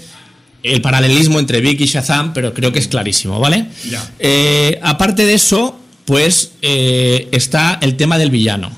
el paralelismo entre Vic y Shazam, pero creo que es clarísimo, ¿vale? Ya. Eh, aparte de eso, pues eh, está el tema del villano.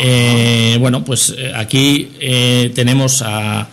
Eh, bueno, pues aquí eh, tenemos a-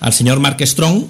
al señor Mark Strong.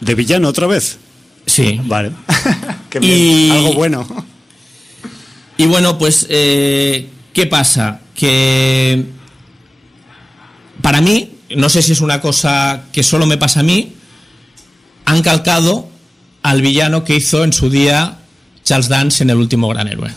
¿De villano otra vez? Sí. Vale. Qué Y- bien. Algo bueno. Y bueno, pues, eh, ¿qué pasa? Que para mí, no sé si es una cosa que solo me pasa a mí, han calcado al villano que hizo en su día Charles Dance en El último gran héroe.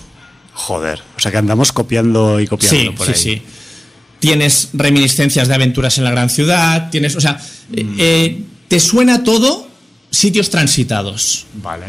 Joder. O sea que andamos copiando y copiando Sí, por sí, ahí. sí. Tienes reminiscencias de aventuras en la gran ciudad, tienes, o sea, eh, te suena todo sitios transitados. Vale.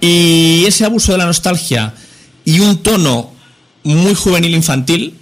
Y ese abuso de la nostalgia y un tono muy juvenil infantil,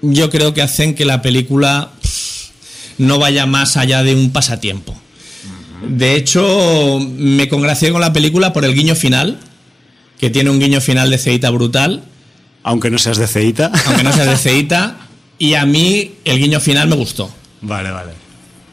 yo creo que hacen que la película no vaya más allá de un pasatiempo. De hecho, me congracié con la película por el guiño final, que tiene un guiño final de ceita brutal, Aunque no seas de ceita. aunque no sea de ceita, y a mí el guiño final me gustó. Vale, vale.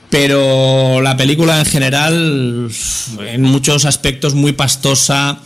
Pero la película en general, en muchos aspectos, muy pastosa,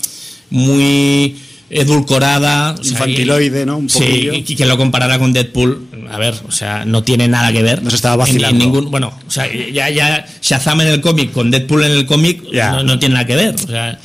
muy edulcorada. o sea, Infantiloide, ¿no? Un sí, y que lo comparara con Deadpool, a ver, o sea, no tiene nada que ver. No se estaba En- vacilando. En, ningún, bueno, o sea, ya, ya Shazam en el cómic con Deadpool en el cómic no, no tiene nada que ver. O sea,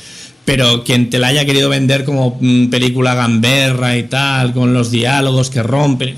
pero quien te la haya querido vender como mm, película gamberra y tal, con los diálogos que rompen,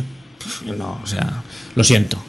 no, o sea, lo siento.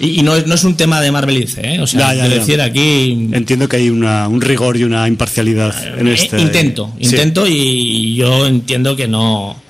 Y, y no, es, no es un tema de Marvel y DC, ¿eh? O sea, Ya, ya, ya. decir, aquí Entiendo que hay una, un rigor y una imparcialidad en eh, este. intento, Sí. intento y yo entiendo que no,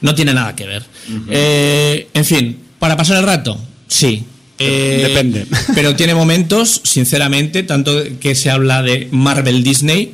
no tiene nada que ver. Eh, en fin, para pasar el rato, sí. Eh, Depende. Pero tiene momentos, sinceramente, tanto que se habla de Marvel Disney,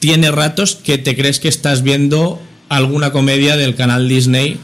tiene ratos que te crees que estás viendo alguna comedia del canal Disney,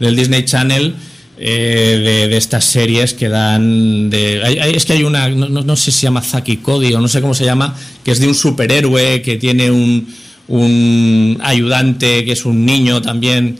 del Disney Channel, eh, de, de estas series que dan. De, hay- hay- es que hay una, no, no- sé si se llama Zaki Cody o no sé cómo se llama, que es de un superhéroe que tiene un, un ayudante que es un niño también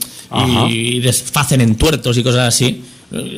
y, y desfacen en tuertos y cosas así.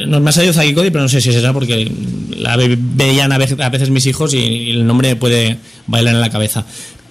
No me ha salido Zaki Cody, pero no sé si es esa porque la ve- veían a veces, a veces mis hijos y el nombre puede bailar en la cabeza.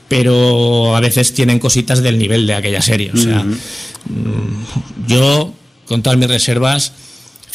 Pero a veces tienen cositas del nivel de aquella serie. O sea, mm, yo, con todas mis reservas,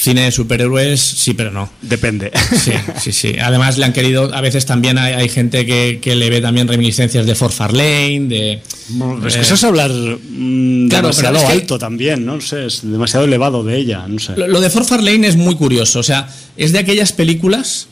cine de superhéroes, sí, pero no. Depende. Sí, sí, sí. Además le han querido, a veces también hay, hay gente que, que le ve también reminiscencias de For Farlane, de... Es eh, que eso es hablar mm, Claro, demasiado que- alto también, ¿no? No sé, es demasiado elevado de ella, no sé. Lo, lo de For Farlane es muy curioso, o sea, es de aquellas películas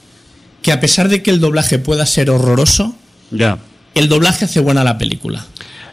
que a pesar de que el doblaje pueda ser horroroso, Ya. el doblaje hace buena la película.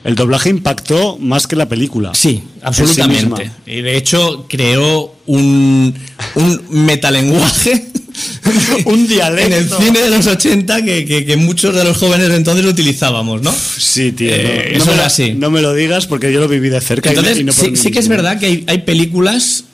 El doblaje impactó más que la película. Sí, En absolutamente. sí y de hecho creó un, un metalenguaje. Un dialecto. En el cine de los 80 que, que- que muchos de los jóvenes de entonces utilizábamos, ¿no? Sí, tío. Eh, no, eso no me era lo- así. No me lo digas porque yo lo viví de cerca. y no- Entonces, y no por sí, sí que es verdad que hay, hay películas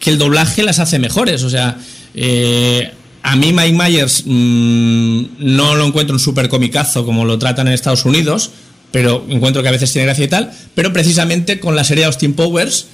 que el doblaje las hace mejores. O sea, eh, a mí Mike Myers mm, no lo encuentro un super comicazo como lo tratan en Estados Unidos, pero encuentro que a veces tiene gracia y tal. Pero precisamente con la serie Austin Powers,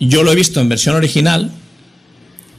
yo lo he visto en versión original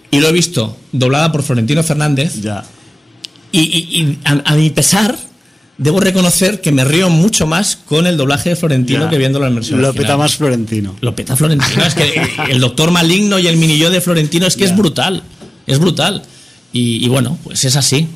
y lo he visto doblada por Florentino Fernández. Ya. Y, y- y a, a mi pesar, debo reconocer que me río mucho más con el doblaje de Florentino ya. que viéndolo en versión Lo original. peta más Florentino. Lo peta Florentino. Es que el doctor maligno y el mini yo de Florentino es que es brutal. Es brutal. Y, y bueno, pues es así.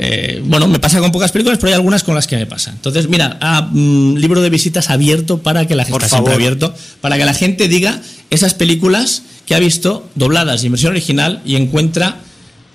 Eh, bueno, me pasa con pocas películas, pero hay algunas con las que me pasa. Entonces, mira, ah, mm, libro de visitas abierto para que la gente está siempre abierto, para que la gente diga esas películas que ha visto dobladas y en versión original y encuentra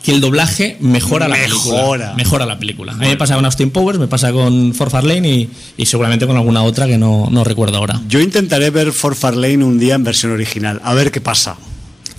que el doblaje mejora la Mejora. película. Mejora la película. A mí me pasa con Austin Powers, me pasa con For Farlane y, y seguramente con alguna otra que no, no recuerdo ahora. Yo intentaré ver For Farlane un día en versión original, a ver qué pasa.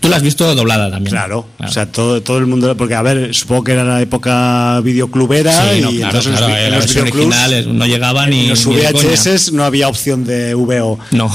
Tú la has visto doblada también. Claro, o sea, todo, todo el mundo, porque a ver, supongo que era la época videoclubera Sí, y claro, entonces en los claro, en los versión videoclubs, original es- no llegaba ni, en los ni. VHS no había opción de VO. No.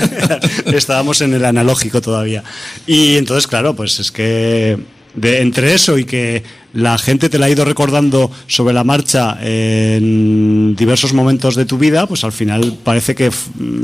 Estábamos en el analógico todavía. Y entonces, claro, pues es que de, entre eso y que la gente te la ha ido recordando sobre la marcha en diversos momentos de tu vida, pues al final parece que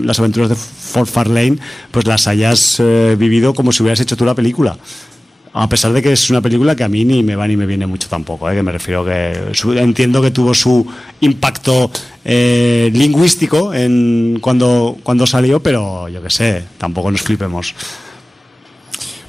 las aventuras de Fort Farlane pues las hayas eh, vivido como si hubieras hecho tú la película. A pesar de que es una película que a mí ni me va ni me viene mucho tampoco, ¿eh? que me refiero que entiendo que tuvo su impacto eh, lingüístico en cuando, cuando salió, pero yo qué sé, tampoco nos flipemos.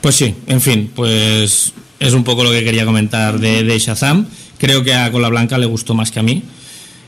Pues sí, en fin, pues es un poco lo que quería comentar de, de Shazam. Creo que a Cola Blanca le gustó más que a mí.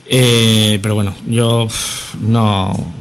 Eh, pero bueno, yo no.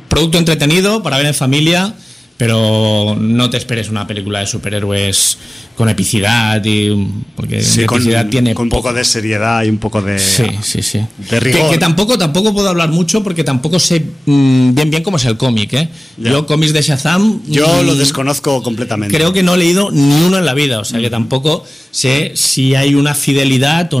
Producto entretenido para ver en familia, pero no te esperes una película de superhéroes con epicidad y porque Sí, con, epicidad tiene con un poco de seriedad y un poco de... Sí, sí, sí. de rigor. Que, que tampoco, tampoco puedo hablar mucho porque tampoco sé mm, bien bien cómo es el cómic, ¿eh? Ya. Yo cómics de Shazam Yo mm, lo desconozco completamente. creo que no he leído ni uno en la vida, o sea que tampoco sé si hay una fidelidad o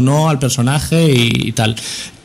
no al personaje y, y tal.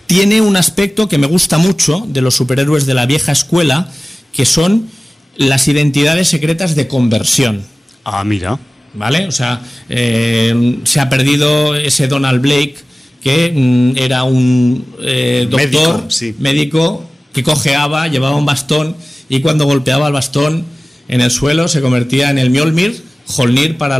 Tiene un aspecto que me gusta mucho de los superhéroes de la vieja escuela, que son las identidades secretas de conversión. Ah, mira. ¿Vale? O sea, eh, se ha perdido ese Donald Blake, que mm, era un eh, doctor Médico, sí. médico que cojeaba, llevaba un bastón y cuando golpeaba el bastón en el suelo se convertía en el Mjolnir, Holnir para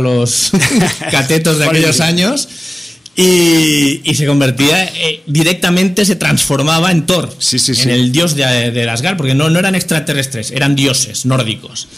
los catetos de aquellos años. Y, y se convertía eh, directamente, se transformaba en Thor, Sí, sí, en sí. el dios de, de Asgard, porque no, no eran extraterrestres, eran dioses nórdicos.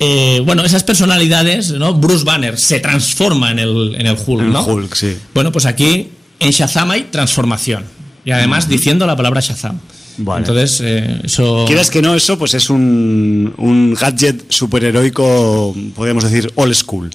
Eh, bueno, esas personalidades, ¿no? Bruce Banner se transforma en el, en el Hulk, En ¿no? Hulk, sí. Bueno, pues aquí en Shazam hay transformación. Y además diciendo la palabra Shazam. Vale. Entonces, eh, eso. Quieras que no, eso pues es un, un gadget superheroico, podríamos decir, old school.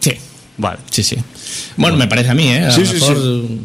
Sí, Vale. sí, sí. Bueno, me parece a mí, ¿eh? A Sí, lo sí, mejor, sí.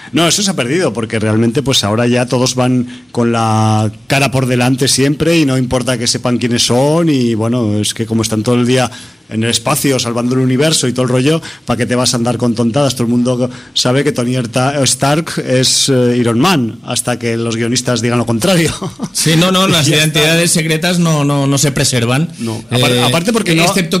No, eso se ha perdido porque realmente pues ahora ya todos van con la cara por delante siempre y no importa que sepan quiénes son y bueno, es que como están todo el día en el espacio salvando el universo y todo el rollo, ¿para qué te vas a andar con tontadas? Todo el mundo sabe que Tony Stark es eh, Iron Man hasta que los guionistas digan lo contrario. Sí, no, no, las identidades secretas no, no, no se preservan. No, aparte, Eh, aparte porque no... Excepto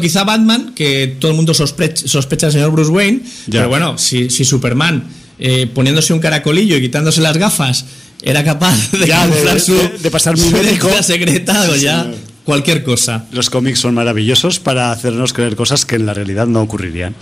quizá Batman, que todo el mundo sospecha, sospecha al señor Bruce Wayne. Ya. Pero bueno, si, si Superman, eh, poniéndose un caracolillo y quitándose las gafas, era capaz de, Ya, de- su, de- de pasar mi médico. identidad secreta o Sí, ya señor. cualquier cosa. Los cómics son maravillosos para hacernos creer cosas que en la realidad no ocurrirían.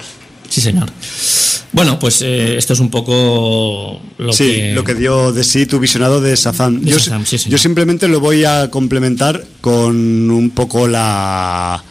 Sí, señor. Bueno, pues eh, esto es un poco lo sí, que... lo que dio de sí tu visionado de Shazam. De Yo, Shazam, sí, señor. yo simplemente lo voy a complementar con un poco la,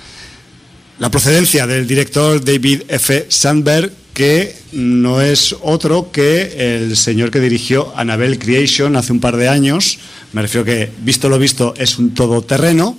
la procedencia del director David F. Sandberg, que no es otro que el señor que dirigió Annabelle Creation hace un par de años. Me refiero que, visto lo visto, es un todoterreno.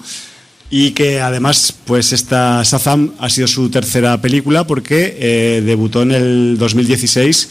Y que además, pues esta Shazam ha sido su tercera película porque eh, debutó en el 2016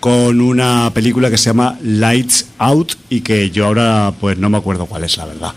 con una película que se llama Lights Out y que yo ahora pues no me acuerdo cuál es la verdad.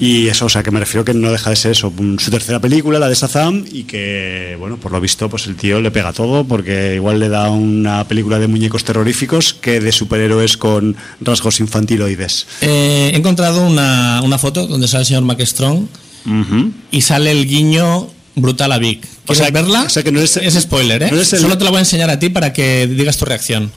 Y eso, o sea, que me refiero que no deja de ser eso, su tercera película, la de Shazam, y que, bueno, por lo visto, pues el tío le pega todo, porque igual le da una película de muñecos terroríficos que de superhéroes con rasgos infantiloides. Eh, he encontrado una, una foto donde sale el señor Mac Strong Ujú. y sale el guiño brutal a Vic. O ¿Quieres sea, verla? o sea que no es- es spoiler, ¿eh? no es el- Solo te la voy a enseñar a ti para que digas tu reacción.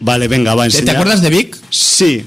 Vale, venga, va a ¿Te, te enseñar. acuerdas de Vic? Sí.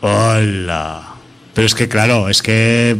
Hola. Pero es que, claro, es que.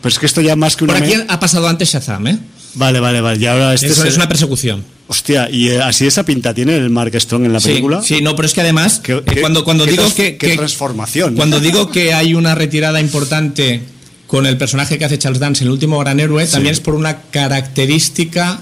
Pues es que esto ya más que una. Por aquí me- ha pasado antes Shazam, ¿eh? Vale, vale, vale. Y ahora este Eso es, es una persecución. Hostia, y eh, así esa pinta tiene el Mark Strong en la Sí, película. Sí, no, pero es que además, ¿Qué- eh, qué- cuando, cuando qué digo que, transformación. Cuando digo que hay una retirada importante con el personaje que hace Charles Dance en el último gran héroe, también es por una característica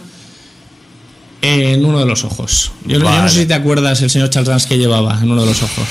en uno de los ojos. Yo, no- yo no sé si te acuerdas el señor Charles Dance que llevaba en uno de los ojos.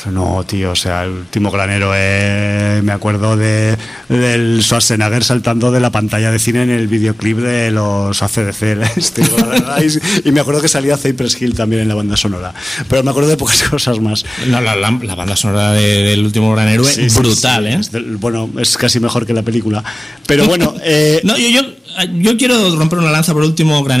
No, tío, o sea, el último gran héroe. Me acuerdo de, del Schwarzenegger saltando de la pantalla de cine en el videoclip de los ACDC. este, la y, y me acuerdo que salía Cypress Hill también en la banda sonora. Pero me acuerdo de pocas cosas más. No, la, la- la banda sonora de- del último gran héroe, Sí, sí, brutal, sí, ¿eh? es del- bueno, es casi mejor que la película. Pero bueno, eh, No, yo, yo, yo quiero romper una lanza por el último gran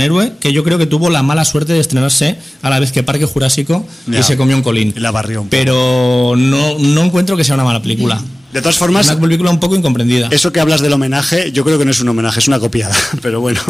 héroe, que yo creo que tuvo la mala suerte de estrenarse a la vez que Parque Jurásico Ya. y se comió un colín. la barrió. Pero no, no encuentro que sea una mala película. De todas formas, Una película un poco incomprendida. eso que hablas del homenaje, yo creo que no es un homenaje, es una copiada. Pero bueno,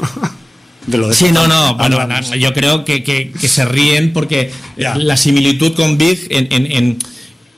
de lo de Sí, no, no, bueno, no, yo creo que, que- que se ríen porque Ya. la similitud con Big en, en- en-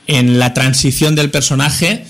en la transición del personaje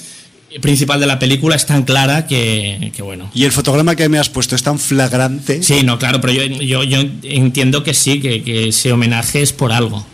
principal de la película es tan clara que, que bueno. Y el fotograma que me has puesto es tan flagrante. Sí, no, claro, pero yo, yo, yo entiendo que sí, que, que ese homenaje es por algo.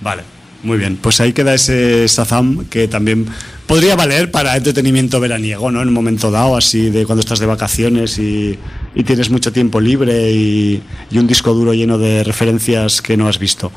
Vale, muy bien. Pues ahí queda ese Shazam que también podría valer para entretenimiento veraniego, ¿no? En un momento dado, así de cuando estás de vacaciones y, y tienes mucho tiempo libre y, y un disco duro lleno de referencias que no has visto.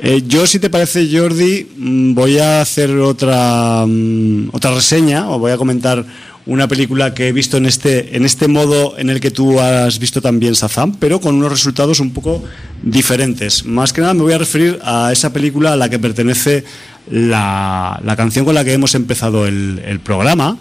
Eh, yo, si te parece, Jordi, mm, voy a hacer otra, mm, otra reseña o voy a comentar una película que he visto en este, en este modo en el que tú has visto también Shazam, pero con unos resultados un poco diferentes. Más que nada me voy a referir a esa película a la que pertenece la, la canción con la que hemos empezado el, el programa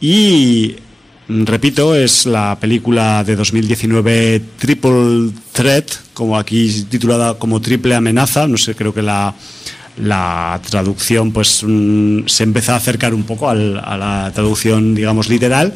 y repito, es la película de 2019 Triple Threat, como aquí titulada como Triple Amenaza, no sé, creo que la, la traducción pues mm, se empieza a acercar un poco al- a la traducción, digamos, literal.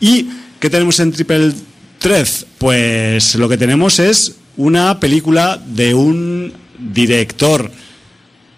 ¿Y qué tenemos en Triple Threat? Pues lo que tenemos es una película de un director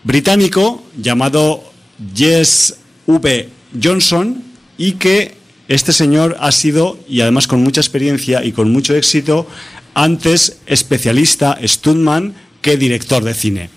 británico llamado Jess V. Johnson y que este señor ha sido, y además con mucha experiencia y con mucho éxito, antes especialista, stuntman, que director de cine.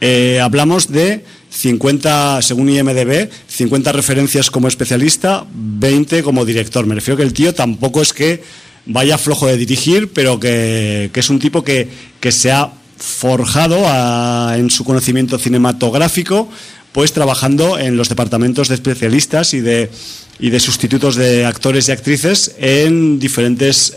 Eh, hablamos de 50, según IMDB, 50 referencias como especialista, 20 como director. Me refiero que el tío tampoco es que vaya flojo de dirigir, pero que, es un tipo que, que se ha forjado a- en su conocimiento cinematográfico, pues trabajando en los departamentos de especialistas y de y de sustitutos de actores y actrices en diferentes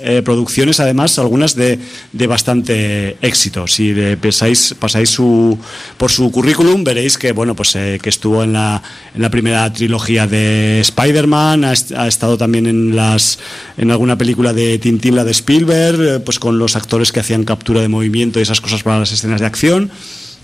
eh, producciones, además algunas de, de, bastante éxito. Si pensáis, pasáis su, por su currículum, veréis que bueno, pues eh, que estuvo en la, en la primera trilogía de Spider-Man, ha, ha, estado también en las en alguna película de Tintín, la de Spielberg, eh, pues con los actores que hacían captura de movimiento y esas cosas para las escenas de acción.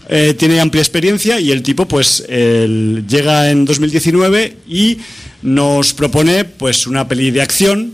Eh, tiene amplia experiencia y el tipo pues llega en 2019 y nos propone pues una peli de acción,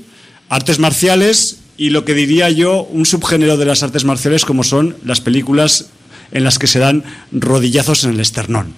artes marciales y lo que diría yo un subgénero de las artes marciales como son las películas en las que se dan rodillazos en el esternón.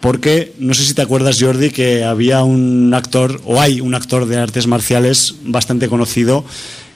Porque no sé si te acuerdas Jordi que había un actor o hay un actor de artes marciales bastante conocido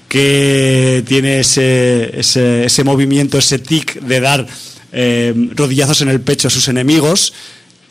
que tiene ese, ese, movimiento, ese tic de dar eh, rodillazos en el pecho a sus enemigos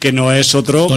que no es otro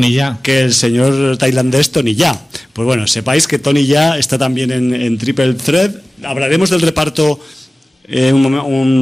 que el señor tailandés Tony Ya. Pues bueno, sepáis que Tony Ya está también en, Triple Thread. Hablaremos del reparto eh,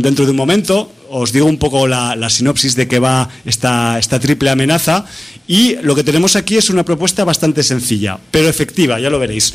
dentro de un momento. Os digo un poco la, sinopsis de que va esta, esta triple amenaza. Y lo que tenemos aquí es una propuesta bastante sencilla, pero efectiva, ya lo veréis.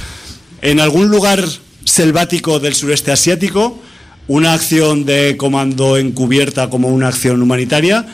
En algún lugar selvático del sureste asiático, una acción de comando encubierta como una acción humanitaria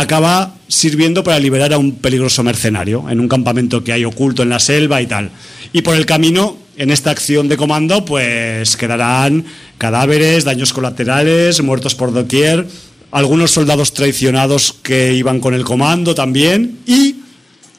acaba sirviendo para liberar a un peligroso mercenario en un campamento que hay oculto en la selva y tal. Y por el camino, en esta acción de comando, pues quedarán cadáveres, daños colaterales, muertos por doquier, algunos soldados traicionados que iban con el comando también y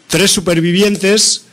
tres supervivientes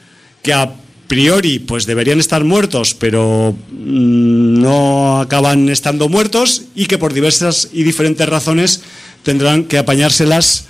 que a priori pues deberían estar muertos, pero mm, no acaban estando muertos y que por diversas y diferentes razones tendrán que apañárselas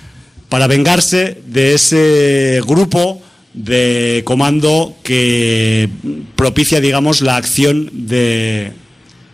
para vengarse de ese grupo de comando que propicia, digamos, la acción de,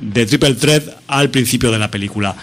de Triple Threat al principio de la película.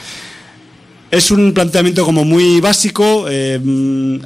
Es un planteamiento como muy básico, eh,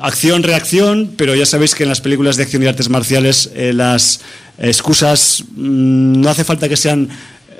acción-reacción, pero ya sabéis que en las películas de acción y artes marciales eh, las excusas mm, no hace falta que sean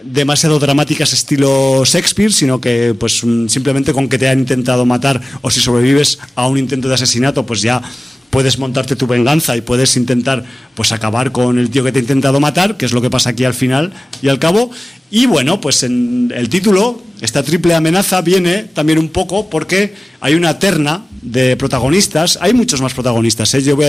demasiado dramáticas estilo Shakespeare, sino que pues mm, simplemente con que te han intentado matar o si sobrevives a un intento de asesinato, pues ya puedes montarte tu venganza y puedes intentar pues acabar con el tío que te ha intentado matar, que es lo que pasa aquí al final y al cabo. Y bueno, pues en el título, esta triple amenaza viene también un poco porque hay una terna de protagonistas, hay muchos más protagonistas, ¿eh? yo voy a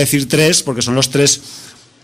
decir tres porque son los tres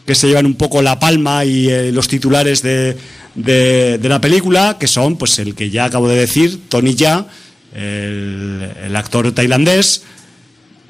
que se llevan un poco la palma y eh, los titulares de, de, la película, que son pues el que ya acabo de decir, Tony Ya, el, actor tailandés.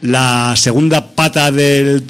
La segunda pata del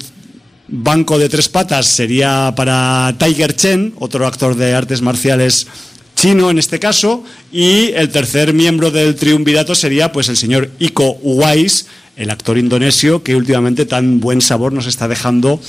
banco de tres patas sería para Tiger Chen, otro actor de artes marciales chino en este caso, y el tercer miembro del triunvirato sería pues el señor Iko Uwais, el actor indonesio que últimamente tan buen sabor nos está dejando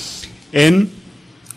en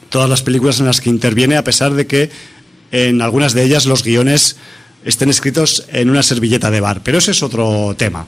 todas las películas en las que interviene, a pesar de que en algunas de ellas los guiones estén escritos en una servilleta de bar. Pero ese es otro tema.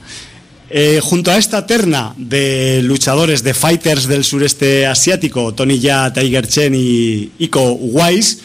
Eh, junto a esta terna de luchadores, de fighters del sureste asiático, Tony Ya, Tiger Chen y Iko Wise,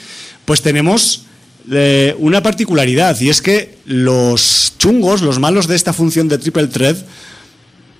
pues tenemos eh, una particularidad y es que los chungos, los malos de esta función de Triple Thread,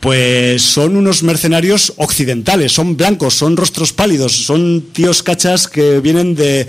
pues son unos mercenarios occidentales, son blancos, son rostros pálidos, son tíos cachas que vienen de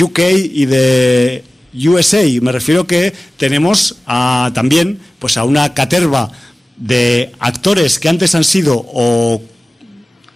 UK y de USA. Me refiero que tenemos a, también pues a una caterva de actores que antes han sido o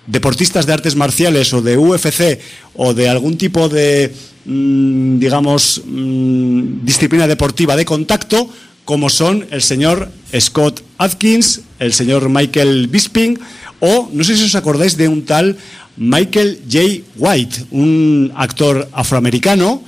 deportistas de artes marciales o de UFC o de algún tipo de, mm, digamos, mm, disciplina deportiva de contacto, como son el señor Scott Atkins, el señor Michael Bisping, o no sé si os acordáis de un tal Michael J. White, un actor afroamericano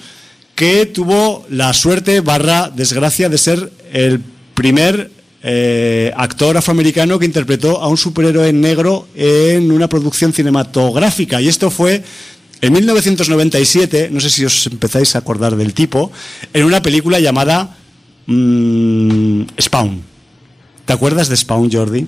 que tuvo la suerte barra desgracia de ser el primer eh, actor afroamericano que interpretó a un superhéroe negro en una producción cinematográfica. Y esto fue en 1997, no sé si os empezáis a acordar del tipo, en una película llamada Mm, Spawn. ¿Te acuerdas de Spawn, Jordi?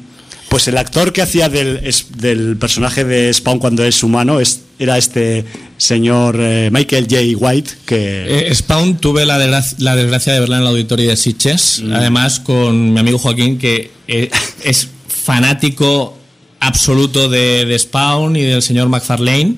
Pues el actor que hacía del, personaje de Spawn cuando es humano es, era este señor eh, Michael J. White. que eh, Spawn tuve la, desgracia de verla en la auditoría de Sitges, mm. además con mi amigo Joaquín, que eh, es fanático absoluto de, de, Spawn y del señor McFarlane.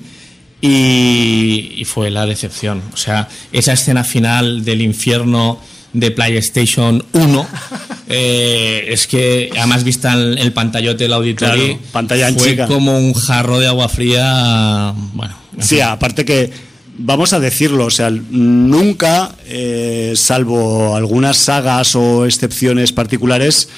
y, fue la decepción. O sea, esa escena final del infierno de PlayStation 1 eh, es que además vista el, el pantallote del auditorio pantalla fue como un jarro de agua fría bueno sí aparte que vamos a decirlo, o sea, nunca, eh, salvo algunas sagas o excepciones particulares,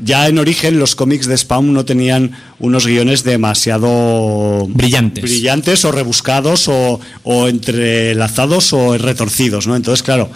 ya en origen los cómics de Spawn no tenían unos guiones demasiado brillantes, brillantes o rebuscados o, o entrelazados o retorcidos, ¿no? Entonces, claro,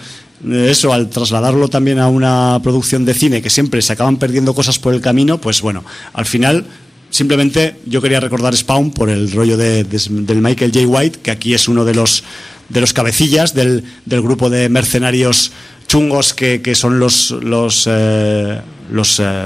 eso al trasladarlo también a una producción de cine que siempre se acaban perdiendo cosas por el camino, pues bueno, al final Simplemente yo quería recordar Spawn por el rollo de, del Michael J. White, que aquí es uno de los, de los cabecillas del, del grupo de mercenarios chungos que, que son los, los, eh, los, eh,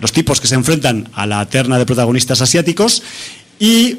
los tipos que se enfrentan a la terna de protagonistas asiáticos. Y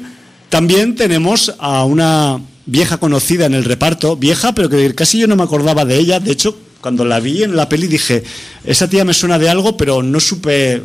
también tenemos a una vieja conocida en el reparto, vieja, pero que casi yo no me acordaba de ella. De hecho, cuando la vi en la peli dije, esa tía me suena de algo, pero no supe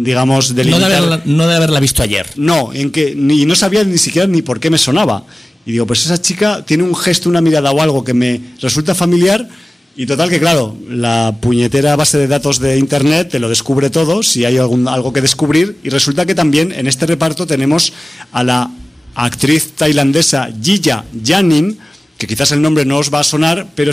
digamos, No de, haberla, no de haberla visto ayer. No, en que ni no sabía ni siquiera ni por qué me sonaba. Y digo, pues esa chica tiene un gesto, una mirada o algo que me resulta familiar. Y total que claro, la puñetera base de datos de internet te lo descubre todo, si hay algún, algo que descubrir. Y resulta que también en este reparto tenemos a la actriz tailandesa Jiya Janin, que quizás el nombre no os va a sonar, pero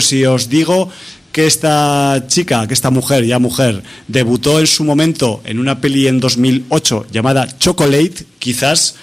si os digo que esta chica, que esta mujer, ya mujer, debutó en su momento en una peli en 2008 llamada Chocolate, quizás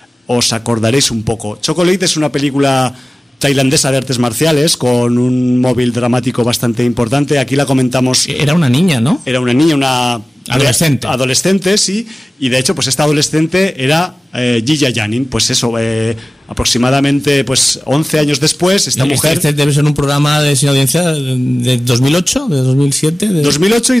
os acordaréis un poco. Chocolate es una película tailandesa de artes marciales con un móvil dramático bastante importante. Aquí la comentamos. Era una niña, ¿no? Era una niña, una Adolescente. Adolescente, sí. Y de hecho, pues esta adolescente era eh, Gilla Janin. Pues eso, eh, aproximadamente pues 11 años después, esta este, mujer... Este debe ser un programa de sin audiencia de 2008, de 2007... De... 2008 y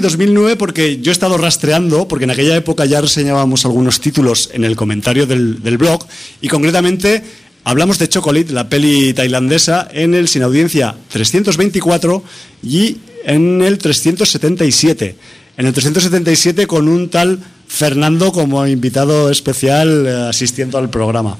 2009 porque yo he estado rastreando, porque en aquella época ya reseñábamos algunos títulos en el comentario del, del blog, y concretamente hablamos de Chocolate, la peli tailandesa, en el sin audiencia 324 y en el 377 en el 377 con un tal Fernando como invitado especial eh, asistiendo al programa.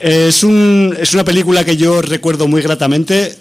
Es, un, es una película que yo recuerdo muy gratamente.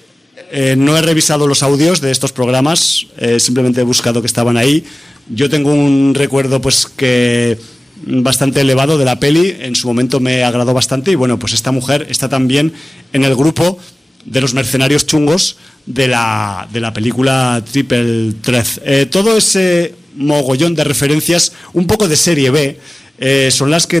Eh, no he revisado los audios de estos programas, simplemente he buscado que estaban ahí. Yo tengo un recuerdo pues que bastante elevado de la peli, en su momento me agradó bastante y bueno, pues esta mujer está también en el grupo de los mercenarios chungos de la, de la película Triple Threat. Eh, todo ese mogollón de referencias, un poco de serie B, eh, son las que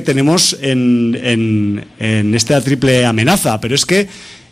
tenemos en, en, en, esta triple amenaza. Pero es que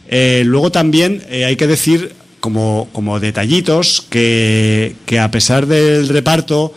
eh, luego también eh, hay que decir, como, como detallitos, que, que a pesar del reparto,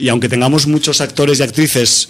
y aunque tengamos muchos actores y actrices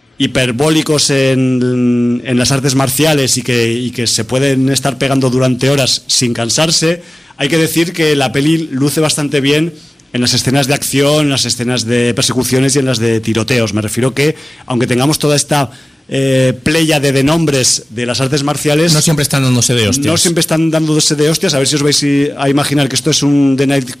hiperbólicos en, en las artes marciales y que, y que se pueden estar pegando durante horas sin cansarse, hay que decir que la peli luce bastante bien en las escenas de acción, en las escenas de persecuciones y en las de tiroteos. Me refiero que, aunque tengamos toda esta eh, playa de, de nombres de las artes marciales. No siempre están dándose de hostias. No siempre están dándose de hostias. A ver si os vais a imaginar que esto es un The Night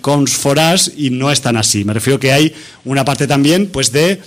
Comes for Us y no es tan así. Me refiero que hay una parte también, pues, de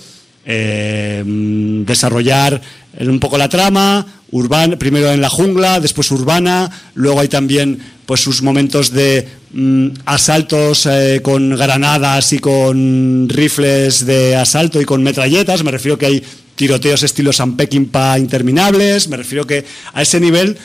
eh, desarrollar un poco la trama, urbana, primero en la jungla, después urbana, luego hay también pues sus momentos de mm, asaltos eh, con granadas y con rifles de asalto y con metralletas, me refiero que hay tiroteos estilo San Peckinpah interminables, me refiero que a ese nivel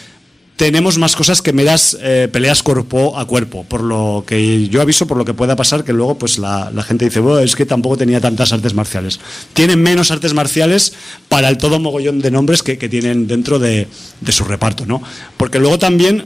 tenemos más cosas que meras eh, peleas cuerpo a cuerpo, por lo que yo aviso por lo que pueda pasar, que luego pues la, la gente dice, bueno, es que tampoco tenía tantas artes marciales. Tienen menos artes marciales para el todo mogollón de nombres que, tienen dentro de, de, su reparto, ¿no? Porque luego también,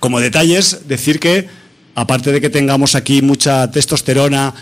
como detalles, decir que, aparte de que tengamos aquí mucha testosterona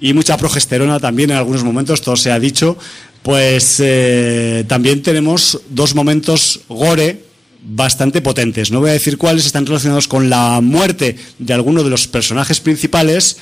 y mucha progesterona también en algunos momentos, todo se ha dicho, pues eh, también tenemos dos momentos gore, bastante potentes. No voy a decir cuáles están relacionados con la muerte de alguno de los personajes principales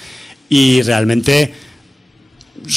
y realmente,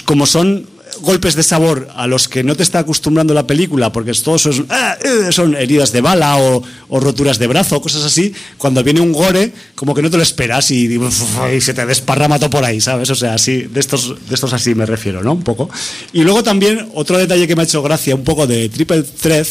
como son golpes de sabor a los que no te está acostumbrando la película, porque todos son, ah, eh, son heridas de bala o, roturas de brazo, cosas así, cuando viene un gore, como que no te lo esperas y, y, se te desparrama todo por ahí, ¿sabes? O sea, así, de estos, de estos así me refiero, ¿no? Un poco. Y luego también, otro detalle que me ha hecho gracia, un poco de Triple Threat,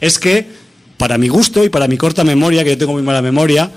es que, para mi gusto y para mi corta memoria, que yo tengo muy mala memoria,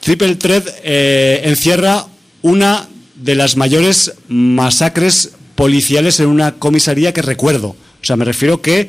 Triple Threat eh, encierra una de las mayores masacres policiales en una comisaría que recuerdo. O sea, me refiero que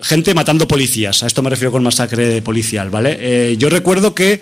gente matando policías. A esto me refiero con masacre policial, ¿vale? Eh, yo recuerdo que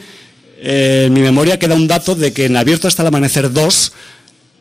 eh, en mi memoria queda un dato de que en Abierto hasta el Amanecer 2,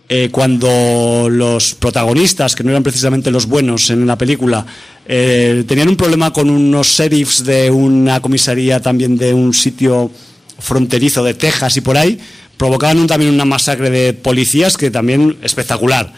eh, cuando los protagonistas, que no eran precisamente los buenos en la película, tenían un problema con unos sheriffs de una comisaría también de un sitio fronterizo de Texas y por ahí, provocaban un, también una masacre de policías que también espectacular.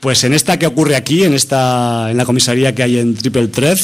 Pues en esta que ocurre aquí, en esta en la comisaría que hay en Triple Threat,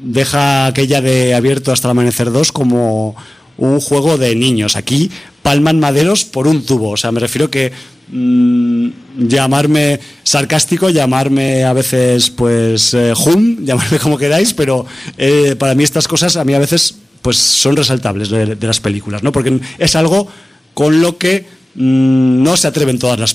deja aquella de abierto hasta el amanecer 2 como un juego de niños. Aquí palman maderos por un tubo. O sea, me refiero que mmm, llamarme sarcástico, llamarme a veces pues eh, hum, llamarme como queráis, pero eh, para mí estas cosas a mí a veces pues son resaltables de, las películas, ¿no? Porque es algo con lo que no se atreven todas las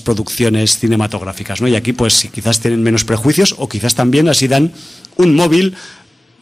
producciones cinematográficas, ¿no? Y aquí pues quizás tienen menos prejuicios o quizás también así dan un móvil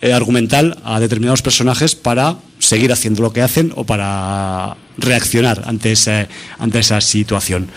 eh, argumental a determinados personajes para seguir haciendo lo que hacen o para reaccionar ante, ante esa situación.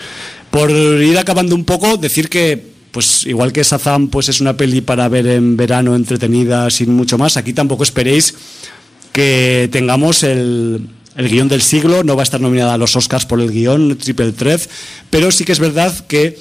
Por ir acabando un poco, decir que pues igual que Shazam pues es una peli para ver en verano entretenida sin mucho más, aquí tampoco esperéis que tengamos el, el guion del siglo, no va a estar nominada a los Oscars por el guion, Triple Threat, pero sí que es verdad que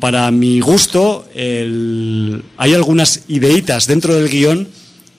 para mi gusto hay algunas ideitas dentro del guion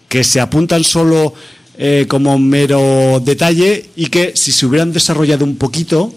que se apuntan solo eh, como mero detalle y que si se hubieran desarrollado un poquito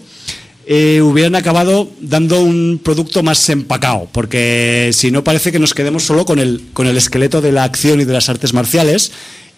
eh, hubieran acabado dando un producto más empacado, porque si no parece que nos quedemos solo con el, con el esqueleto de la acción y de las artes marciales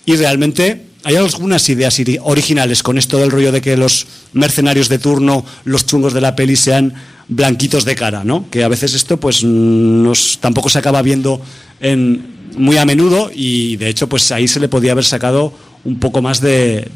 y realmente hay algunas ideas originales con esto del rollo de que los mercenarios de turno, los chungos de la peli sean blanquitos de cara, ¿no? Que a veces esto pues nos tampoco se acaba viendo en, muy a menudo y de hecho pues ahí se le podía haber sacado un poco más de,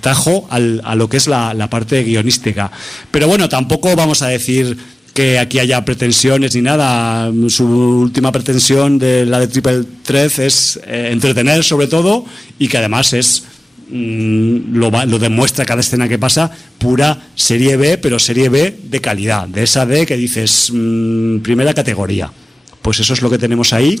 tajo a lo que es la, la parte guionística. Pero bueno, tampoco vamos a decir que aquí haya pretensiones ni nada. Su última pretensión de la de Triple 13 es eh, entretener sobre todo y que además es mmm, lo, lo, demuestra cada escena que pasa pura serie B, pero serie B de calidad, de esa D que dices mmm, primera categoría. Pues eso es lo que tenemos ahí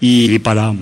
y para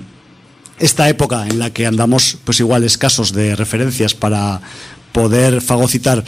esta época en la que andamos pues igual escasos de referencias para poder fagocitar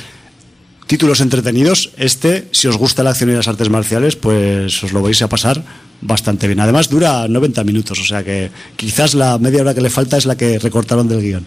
títulos entretenidos, este, si os gusta la acción y las artes marciales, pues os lo vais a pasar bastante bien. Además dura 90 minutos, o sea que quizás la media hora que le falta es la que recortaron del guion.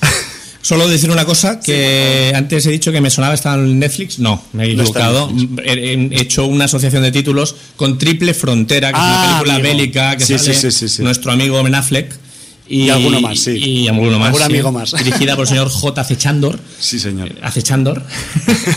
Solo decir una cosa, que sí, antes he dicho que me sonaba estaba en Netflix, no, me he equivocado. No he, he, hecho una asociación de títulos con Triple Frontera, que ah, es una película amigo. bélica que sí, sale sí, nuestro amigo Ben Affleck. Y, y, alguno más, sí. Y alguno más. Algún amigo más. Dirigida por el señor J. Acechandor. Sí, señor. Acechandor.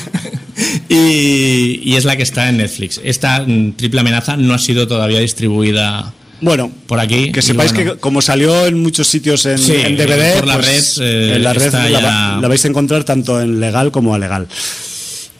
y, y, es la que está en Netflix. Esta mm, triple amenaza no ha sido todavía distribuida bueno, por aquí. Que sepáis bueno. que como salió en muchos sitios en, sí, en DVD, por la pues, red, eh, en la red ya... la, vais a encontrar tanto en legal como a legal.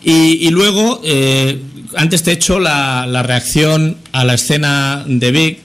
Y, y luego, eh, antes te he hecho la, la, reacción a la escena de Big.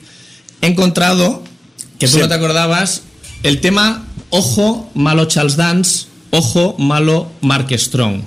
He encontrado, que tú sí. no te acordabas, el tema Ojo, malo Charles Dance, Ojo, malo Mark Strong.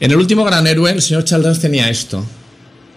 En el último gran héroe, el señor Charles Dance tenía esto.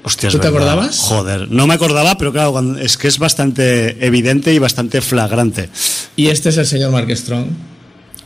Hostia, ¿Tú te verdad. acordabas? Joder, no me acordaba, pero claro, es que es bastante evidente y bastante flagrante. Y este es el señor Mark Strong.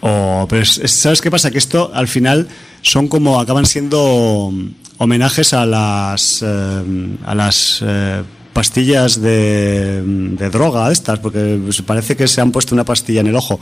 Oh, pero es, es, ¿sabes qué pasa? Que esto al final son como acaban siendo homenajes a las eh, a las eh, pastillas de, de, droga estas, porque parece que se han puesto una pastilla en el ojo.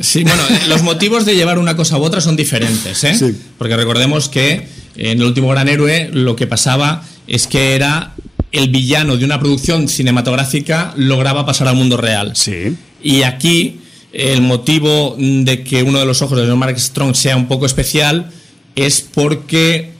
Sí, bueno, los motivos de llevar una cosa u otra son diferentes, ¿eh? Sí. Porque recordemos que en el último gran héroe lo que pasaba es que era el villano de una producción cinematográfica lograba pasar al mundo real. Sí. Y aquí el motivo de que uno de los ojos de Mark Strong sea un poco especial es porque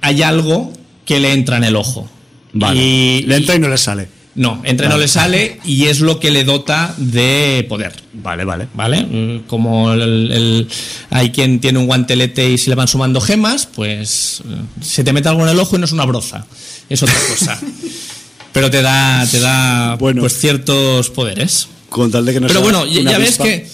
hay algo que le entra en el ojo. Vale. Y, le entra y no le sale. No, entre no Vale. le sale y es lo que le dota de poder. Vale, vale. ¿Vale? Mm, Como el- el- hay quien tiene un guantelete y se le van sumando gemas, pues eh, se te mete algo en el ojo y no es una broza, es otra cosa. Pero te da, te da Bueno. pues ciertos poderes. Con tal de que no Pero sea bueno, ya, ves que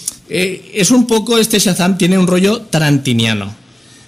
eh, es un poco este Shazam tiene un rollo tarantiniano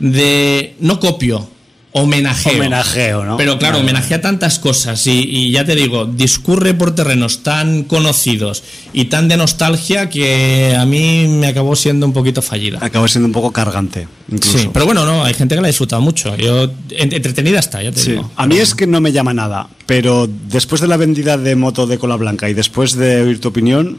de no copio, homenajeo. Homenajeo, ¿no? Pero claro, homenajea tantas cosas y, y ya te digo, discurre por terrenos tan conocidos y tan de nostalgia que a mí me acabó siendo un poquito fallida. Acaba siendo un poco cargante, incluso. Sí, pero bueno, no, hay gente que la ha disfrutado mucho. Yo en- entretenida está, ya te Sí. digo. A mí es que no me llama nada, pero después de la vendida de moto de cola blanca y después de oír tu opinión,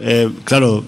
eh, claro,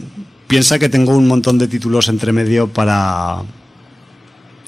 piensa que tengo un montón de títulos entre medio para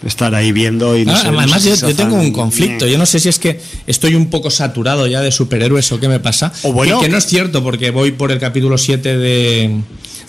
estar ahí viendo y no Ah, sé, no además, sé yo, si yo tengo un conflicto. Yo no sé si es que estoy un poco saturado ya de superhéroes o qué me pasa. O bueno, que, que no es cierto, porque voy por el capítulo 7 de,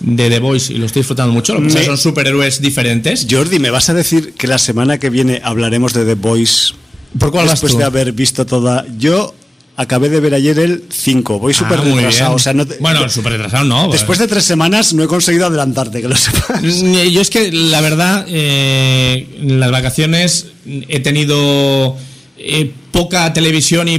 de The Voice y lo estoy disfrutando mucho. Lo que Me- son superhéroes diferentes. Jordi, ¿me vas a decir que la semana que viene hablaremos de The Voice ¿Por cuál vas después tú? de haber visto toda? Yo acabé de ver ayer el 5, voy súper Ah, muy retrasado. O sea, no te- bueno, súper retrasado no. Después de tres semanas no he conseguido adelantarte, que lo sepas. Mm, Yo es que la verdad, eh, en las vacaciones he tenido eh, poca televisión y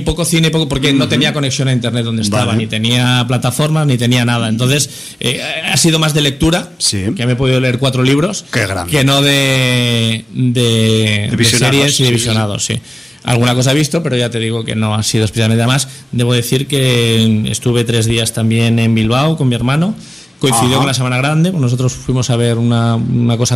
poco cine, poco, porque no tenía conexión a internet donde estaba, Vale. ni tenía plataformas, ni tenía nada. Entonces, eh, ha sido más de lectura, Sí. que me he podido leer cuatro libros, que no de, de, de visionados, series y de visionados, sí. Alguna cosa he visto, pero ya te digo que no ha sido especialmente más. Debo decir que estuve tres días también en Bilbao con mi hermano. Coincidió Ajá. con la Semana Grande, nosotros fuimos a ver una, una cosa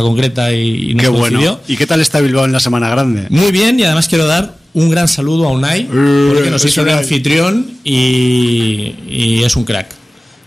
concreta y, y nos Qué coincidió. bueno. ¿Y qué tal está Bilbao en la Semana Grande? Muy bien, y además quiero dar un gran saludo a Unai, porque nos hizo de Unai. anfitrión y, y es un crack.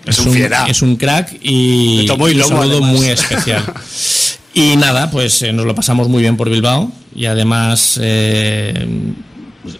Es un fiera. Es un crack y un saludo además. muy especial. y nada, pues eh, nos lo pasamos muy bien por Bilbao y además eh,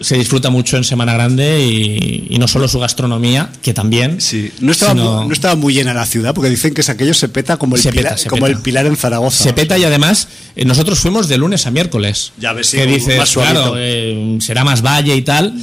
se disfruta mucho en Semana Grande y, y no solo su gastronomía, que también. Sí, no estaba, sino- no estaba muy llena la ciudad porque dicen que aquello se peta como el, Se pilar, peta, se como peta. el pilar en Zaragoza. Se peta y además eh, nosotros fuimos de lunes a miércoles. Ya ves, sí, que dices, más claro, eh, será más valle y tal,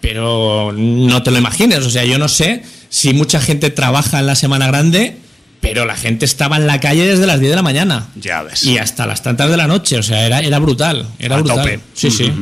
pero no te lo imagines. O sea, yo no sé si mucha gente trabaja en la Semana Grande, pero la gente estaba en la calle desde las 10 de la mañana. Ya ves. Y hasta las tantas de la noche. O sea, era, era brutal. Era A brutal. tope. Sí, sí.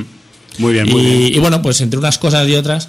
Muy bien, muy bien. Y, bueno, pues entre unas cosas y otras,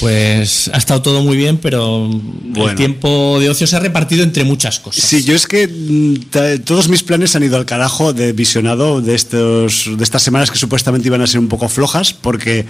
pues ha estado todo muy bien, pero Bueno. el tiempo de ocio se ha repartido entre muchas cosas. Sí, yo es que mm, todos mis planes han ido al carajo de visionado de estos de estas semanas que supuestamente iban a ser un poco flojas porque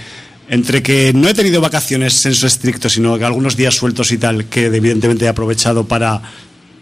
entre que no he tenido vacaciones senso estricto, sino que algunos días sueltos y tal que evidentemente he aprovechado para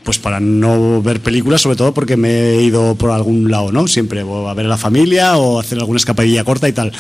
pues para no ver películas, sobre todo porque me he ido por algún lado, ¿no? Siempre o a ver a la familia o hacer alguna escapadilla corta y tal.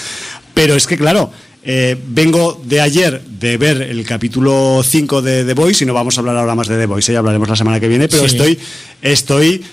Pero es que claro, eh, vengo de ayer de ver el capítulo 5 de The Voice y no vamos a hablar ahora más de The Voice, ya hablaremos la semana que viene, pero Sí. estoy, estoy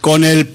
con el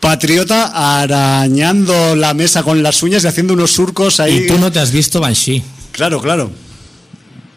patriota arañando la mesa con las uñas y haciendo unos surcos ahí. Y tú no te has visto Banshee. Claro, claro.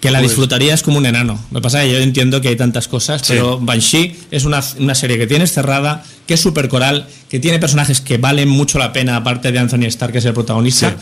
Que la Pues- disfrutarías como un enano. Lo que pasa es que yo entiendo que hay tantas cosas, Sí. pero Banshee es una, una serie que tienes cerrada, que es súper coral, que tiene personajes que valen mucho la pena, aparte de Anthony Starr, que es el protagonista,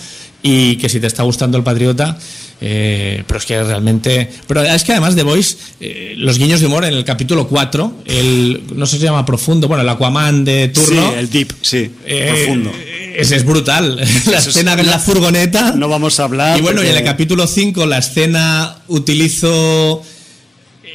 y que si te está gustando el Patriota, eh, pero es que realmente... Pero es que además de Voice, eh, los guiños de humor en el capítulo 4, el, no sé si se llama Profundo, bueno, el Aquaman de turno... Sí, el deep, sí, eh, profundo. Ese es brutal. la Eso es- escena en la furgoneta. No vamos a hablar. Y bueno, y en el capítulo 5, la escena utilizo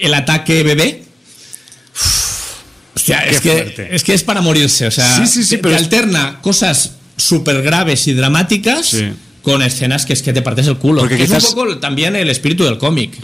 el ataque bebé. Hostia, es que, es que es para morirse. O sea, Sí, sí, sí, te, pero te es- alterna cosas súper graves y dramáticas Sí. Con escenas que es que te partes el culo. Porque Que quizás- Es un poco también el espíritu del cómic.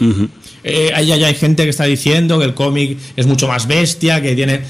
Eh, hay, hay- hay gente que está diciendo que el cómic es mucho más bestia, que tiene...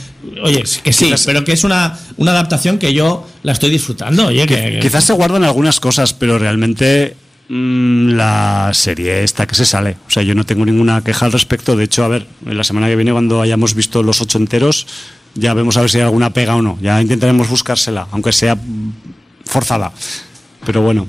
Oye, que sí, Quizás- pero que es una, una adaptación que yo la estoy disfrutando. Oye, que, que- Quizás se guardan algunas cosas, pero realmente mm, la serie está que se sale. O sea, yo no tengo ninguna queja al respecto. De hecho, a ver, en la semana que viene, cuando hayamos visto los ocho enteros, ya vemos a ver si hay alguna pega o no. Ya intentaremos buscársela, aunque sea forzada. Pero bueno.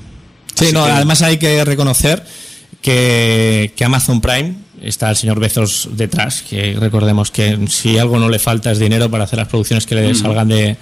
Sí, Así no, que- además hay que reconocer que, que Amazon Prime está el señor Bezos detrás, que recordemos que si algo no le falta es dinero para hacer las producciones que le salgan de,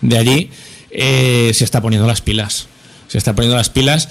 de allí, eh, se está poniendo las pilas. Se está poniendo las pilas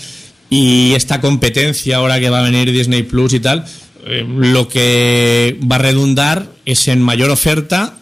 y esta competencia ahora que va a venir Disney Plus y tal, eh, lo que va a redundar es en mayor oferta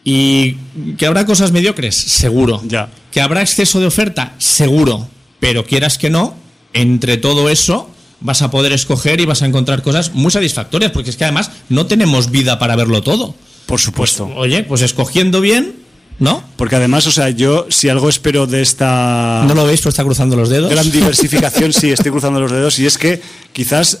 y que habrá cosas mediocres, seguro. Ya. Que habrá exceso de oferta, seguro. Pero quieras que no, entre todo eso vas a poder escoger y vas a encontrar cosas muy satisfactorias, porque es que además no tenemos vida para verlo todo. Por supuesto. Oye, pues escogiendo bien, ¿no? Porque además, o sea, yo si algo espero de esta No lo veis, pero está cruzando los dedos. gran diversificación, sí, estoy cruzando los dedos, y es que quizás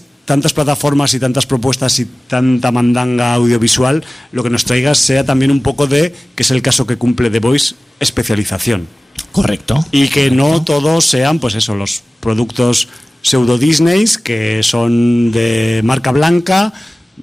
tantas plataformas y tantas propuestas y tanta mandanga audiovisual, lo que nos traiga sea también un poco de, que es el caso que cumple The Voice, especialización. Correcto. Y que no todos sean, pues eso, los productos pseudo Disneys, que son de marca blanca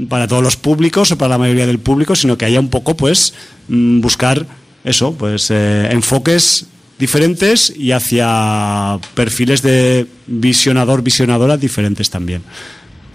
para todos los públicos o para la mayoría del público, sino que haya un poco, pues, mm, buscar eso, pues, eh, enfoques diferentes y hacia perfiles de visionador, visionadora diferentes también.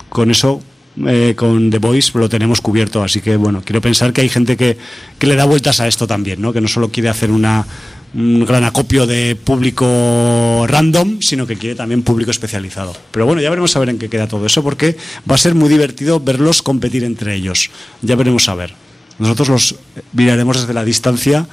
Con eso, eh, con The Voice lo tenemos cubierto, así que bueno, quiero pensar que hay gente que, que le da vueltas a esto también, ¿no? que no solo quiere hacer una, un gran acopio de público random, sino que quiere también público especializado. Pero bueno, ya veremos a ver en qué queda todo eso, porque va a ser muy divertido verlos competir entre ellos. Ya veremos a ver. Nosotros los miraremos desde la distancia,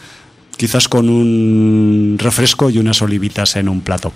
quizás con un refresco y unas olivitas en un plato.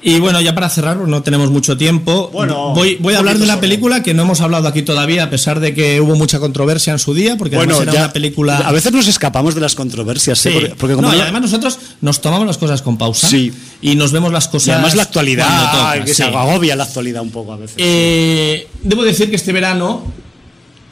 Y bueno, ya para cerrar, no tenemos mucho tiempo. Bueno, voy, voy a hablar de una película que no hemos hablado aquí todavía, a pesar de que hubo mucha controversia en su día, porque además era ya- una película. A veces nos escapamos de las controversias, ¿eh? Sí. porque, porque como no, y además nosotros nos tomamos las cosas con pausa Sí. y nos vemos las cosas. y además la actualidad, toca, que se agobia la actualidad un poco a veces. Eh, debo decir que este verano,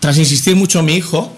tras insistir mucho en mi hijo,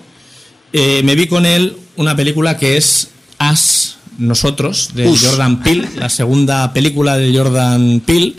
eh, me vi con él una película que es As, Nosotros, de Us. Jordan Peele, la segunda película de Jordan Peele,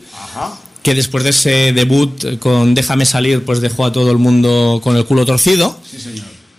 que después de ese debut con Déjame salir, pues dejó a todo el mundo con el culo torcido.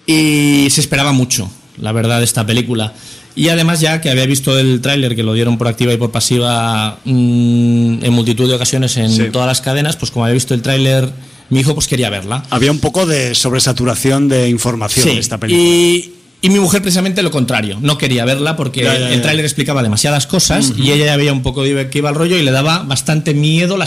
Y se esperaba mucho, la verdad, de esta película. Y además ya que había visto el tráiler que lo dieron por activa y por pasiva mm, en multitud de ocasiones en Sí. todas las cadenas, pues como había visto el tráiler mi hijo, pues quería verla. Había un poco de sobresaturación de información Sí, en esta película. Y, y mi mujer precisamente lo contrario, no quería verla porque Ya, ya, ya. el tráiler explicaba demasiadas cosas y ella ya veía un poco de que iba el rollo y le daba bastante miedo la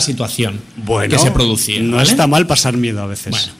situación Bueno, que se producía. No ¿vale? está mal pasar miedo a veces. Bueno,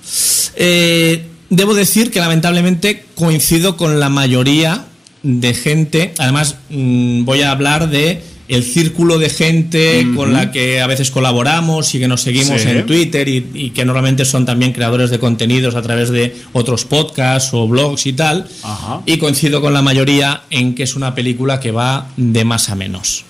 eh, debo decir que lamentablemente coincido con la mayoría de gente. Además, mm, voy a hablar de el círculo de gente con la que a veces colaboramos y que nos seguimos Sí. en Twitter y, y que normalmente son también creadores de contenidos a través de otros podcasts o blogs y tal. Ajá. Y coincido con la mayoría en que es una película que va de más a menos.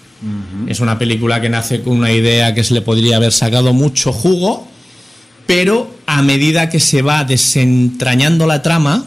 Es una película que nace con una idea que se le podría haber sacado mucho jugo, pero a medida que se va desentrañando la trama,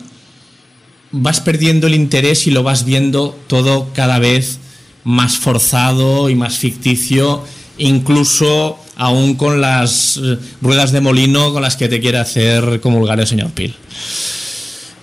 vas perdiendo el interés y lo vas viendo todo cada vez más forzado y más ficticio, incluso aún con las eh, ruedas de molino con las que te quiere hacer comulgar el señor Peel.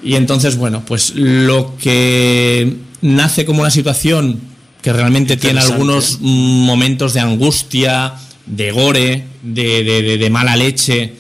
Y entonces, bueno, pues lo que nace como una situación que realmente tiene algunos momentos de angustia, de gore, de, de- de- de mala leche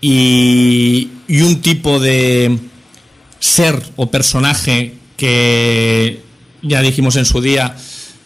y, y un tipo de ser o personaje que ya dijimos en su día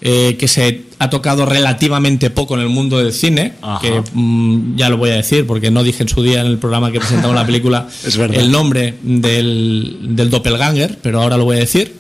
eh, que se ha tocado relativamente poco en el mundo del cine, Ajá. que mm, ya lo voy a decir porque no dije en su día en el programa que presentamos la película el nombre del, del doppelganger, pero ahora lo voy a decir.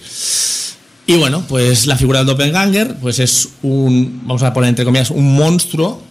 Y bueno, pues la figura del doppelganger pues es un, vamos a poner entre comillas, un monstruo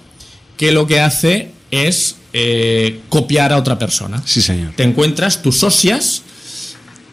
que lo que hace es eh, copiar a otra persona Sí, señor. te encuentras tus socias,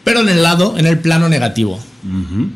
pero en el lado, en el plano negativo.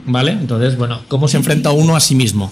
¿Vale? Entonces, bueno, ¿cómo se enfrenta uno a sí mismo?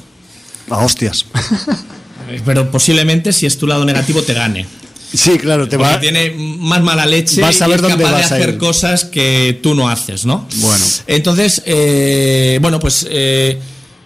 A hostias. Pero posiblemente si es tu lado negativo te gane. Sí, claro, te Porque va. tiene más mala leche Vas a y ver es dónde capaz de vas a hacer ir. cosas que tú no haces, ¿no? Bueno. Entonces, eh, bueno, pues eh,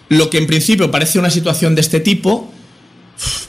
lo que en principio parece una situación de este tipo,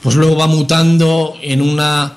pues luego va mutando en una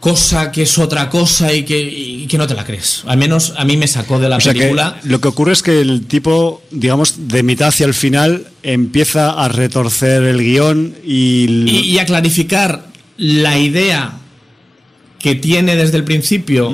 cosa que es otra cosa y que, y que no te la crees. Al menos a mí me sacó de la O sea que película. lo que ocurre es que el tipo, digamos, de mitad hacia el final empieza a retorcer el guion y, y, y a clarificar la idea que tiene desde el principio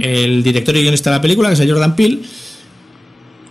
el director y guionista de la película, que es el Jordan Peele,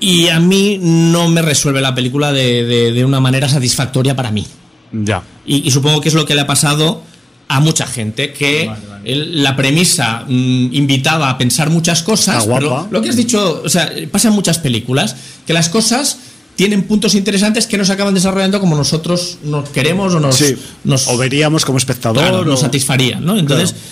y a mí no me resuelve la película de, de- de una manera satisfactoria para mí. ya. Y, y supongo que es lo que le ha pasado a mucha gente, que el- la premisa mm, invitaba a pensar muchas cosas, Está guapa. pero lo que has dicho, o sea, pasa en muchas películas, que las cosas tienen puntos interesantes que no se acaban desarrollando como nosotros nos queremos o nos, Sí. nos o veríamos como espectador. claro, nos satisfarían, ¿no? Entonces, Claro.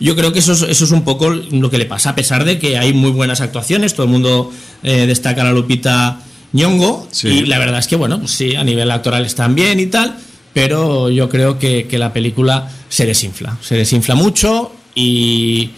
yo creo que eso es, eso es un poco lo que le pasa, a pesar de que hay muy buenas actuaciones, todo el mundo eh, destaca a la Lupita Nyong'o, Sí. y la verdad es que, bueno, pues sí, a nivel actoral están bien y tal, pero yo creo que, que la película se desinfla, se desinfla mucho y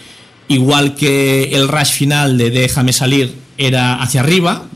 igual que el rush final de Déjame salir era hacia arriba,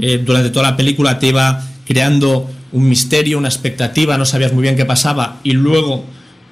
eh, durante toda la película te iba creando un misterio, una expectativa, no sabías muy bien qué pasaba y luego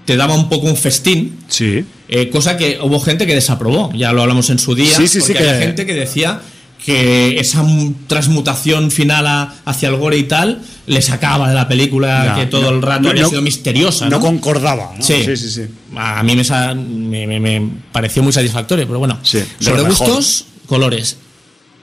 te daba un poco un festín, Sí. eh, cosa que hubo gente que desaprobó, ya lo hablamos en su día, Sí, sí, sí, porque había que- gente que decía que esa transmutación final a- hacia el gore y tal le sacaba de la película que todo no, el rato no, había sido misteriosa. No concordaba. ¿no? Sí. sí, sí. sí. A mí me, me, me- pareció muy satisfactorio, pero bueno, Sí, sobre gustos, colores.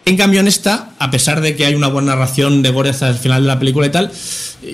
En cambio, en esta, a pesar de que hay una buena narración de gore hasta el final de la película y tal,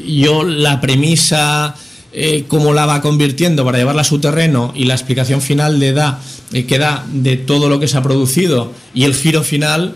yo la premisa, eh, cómo la va convirtiendo para llevarla a su terreno y la explicación final de da, eh, que da de todo lo que se ha producido y el giro final,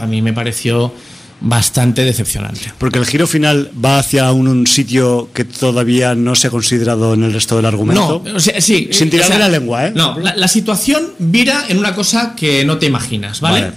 a mí me pareció bastante decepcionante. Porque el giro final va hacia un, un sitio que todavía no se ha considerado en el resto del argumento. No, o sea, sí. Sin eh, tirar o sea, de la lengua, ¿eh? No, la, la situación vira en una cosa que no te imaginas, ¿vale? Vale.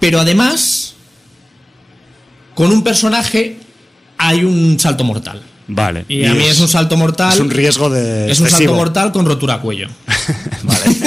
Pero además, con un personaje hay un salto mortal. Vale. Y, a mí es un salto mortal. Es un riesgo de. es un salto mortal con rotura a cuello. Vale.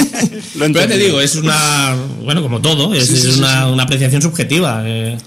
Lo Pero ya te digo, es una. Bueno, como todo, es, Sí, sí, es sí, una, sí. una apreciación subjetiva. eh,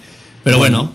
pero bueno,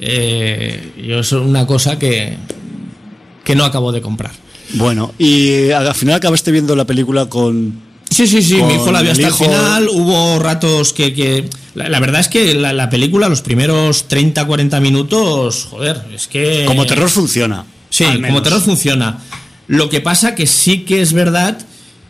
eh, yo es una cosa que. que no acabo de comprar. Bueno, y al final acabaste viendo la película con. Sí, sí, sí, mi hijo la vio el hasta hijo- el final, hubo ratos que... que la, la verdad es que la, la película, los primeros 30, 40 minutos, joder, es que... Como terror funciona. Sí, como terror funciona. Lo que pasa que sí que es verdad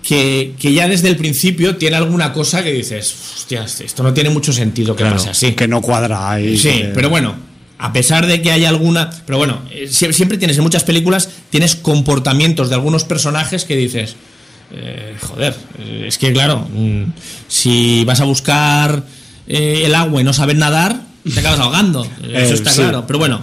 que, que ya desde el principio tiene alguna cosa que dices, hostia, esto no tiene mucho sentido que Claro, pase así. Que no cuadra ahí. Sí, que- pero bueno, a pesar de que hay alguna. Pero bueno, eh, sie- siempre tienes en muchas películas, tienes comportamientos de algunos personajes que dices. eh, joder, eh, es que claro, mm, si vas a buscar eh, el agua y no sabes nadar, te acabas ahogando. Eh, Eso está sí. claro. Pero bueno,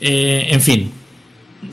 en fin.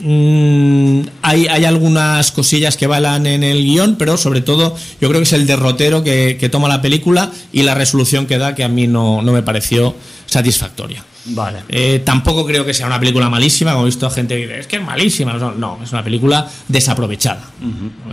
Mm, hay, hay algunas cosillas que balan en el guion, pero sobre todo yo creo que es el derrotero que, que toma la película y la resolución que da que a mí no, no me pareció satisfactoria. Vale. Eh, tampoco creo que sea una película malísima, como he visto a gente que dice, es que es malísima. No, no, es una película desaprovechada,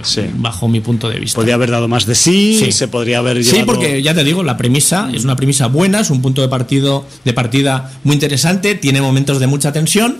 Sí. bajo mi punto de vista. Podría haber dado más de sí, Sí. se podría haber Sí, llevado... porque ya te digo, la premisa es una premisa buena, es un punto de partido de partida muy interesante, tiene momentos de mucha tensión,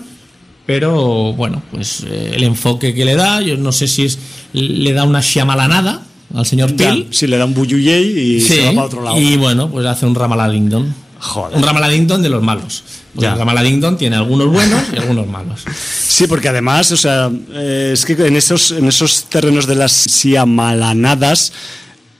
pero bueno, pues eh, el enfoque que le da, yo no sé si es le da una nada al señor Peel. sí, le da un buyuyey y Sí, se va para otro lado. y bueno, pues hace un Ramaladingdon. Joder. Un Ramaladingdon de los malos. Porque Ya. el Ramaladingdon tiene algunos buenos y algunos malos. Sí, porque además, o sea, eh, es que en esos, en esos terrenos de las siamalanadas,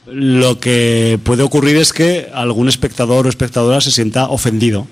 lo que puede ocurrir es que algún espectador o espectadora se sienta ofendido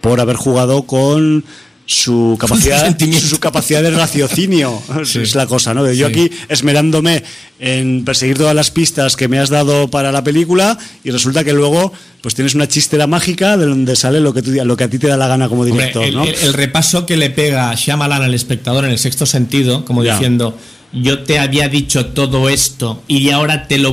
por haber jugado con su capacidad, su capacidad de raciocinio. Es la cosa, ¿no? Yo Sí. aquí esmerándome en perseguir todas las pistas que me has dado para la película y resulta que luego pues tienes una chistera mágica de donde sale lo que, tú, lo que a ti te da la gana como Hombre, director, el, ¿no? el- el repaso que le pega Shyamalan al espectador en el sexto sentido, como Ya. diciendo, yo te había dicho todo esto y ahora te lo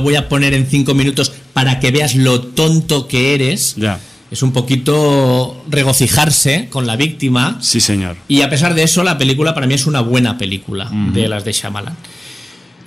voy a poner en cinco minutos para que veas lo tonto que eres, Ya. Es un poquito regocijarse con la víctima. Sí, señor. Y a pesar de eso, la película para mí es una buena película de las de Shyamalan.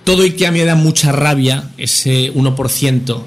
Todo y que a mí me da mucha rabia ese 1%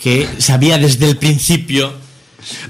que sabía desde el principio,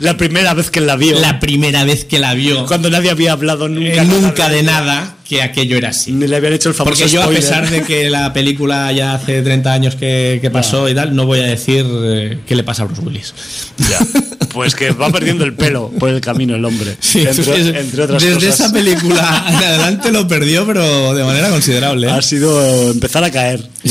La primera vez que la vio, la primera vez que la vio, cuando nadie había hablado nunca, eh, nunca de nada, que aquello era así. Ni le habían hecho el famoso Porque yo, a pesar de que la película ya hace 30 años que, que pasó y tal, no voy a decir eh, qué le pasa a Bruce Willis. Ya. Pues que va perdiendo el pelo por el camino el hombre. entre, otras desde esa película en adelante lo perdió, pero de manera considerable. ¿eh? Ha sido empezar a caer y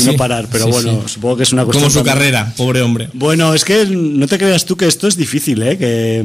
no parar, pero bueno, supongo que es una cuestión. Como su carrera, pobre hombre. Bueno, es que no te creas tú que esto es difícil, ¿eh? Que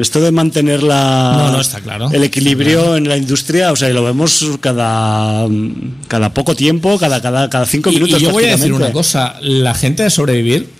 esto de mantener la, no, está claro. el equilibrio en la industria, o sea, lo vemos cada, cada poco tiempo, cada, cada, cada cinco minutos. Y yo voy a decir una cosa: la gente de sobrevivir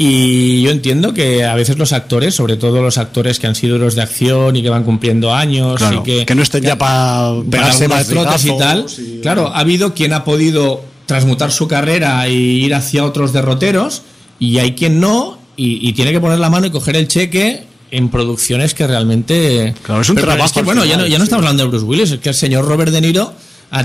y yo entiendo que a veces los actores, sobre todo los actores que han sido los de acción y que van cumpliendo años y que, que no estén ya para pegarse más trotes y tal, claro, ha habido quien ha podido transmutar su carrera e ir hacia otros derroteros y hay quien no y, tiene que poner la mano y coger el cheque en producciones que realmente... Claro, es un trabajo. bueno, ya no, ya no estamos hablando de Bruce Willis, es que el señor Robert De Niro ha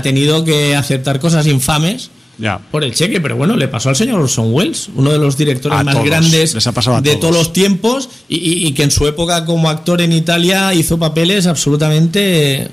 tenido que aceptar cosas infames por el cheque, pero bueno, le pasó al señor Orson Welles, uno de los directores más grandes de todos. los tiempos y, que en su época como actor en Italia hizo papeles absolutamente...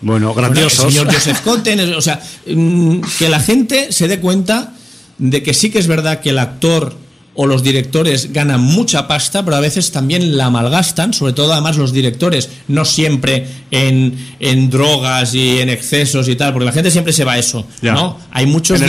Bueno, grandiosos. el señor Joseph Cotten, o sea, mm, que la gente se dé cuenta de que sí que es verdad que el actor o los directores ganan mucha pasta, pero a veces también la malgastan, sobre todo además los directores, no siempre en, en drogas y en excesos y tal, porque la gente siempre se va a eso, ¿no? Hay muchos,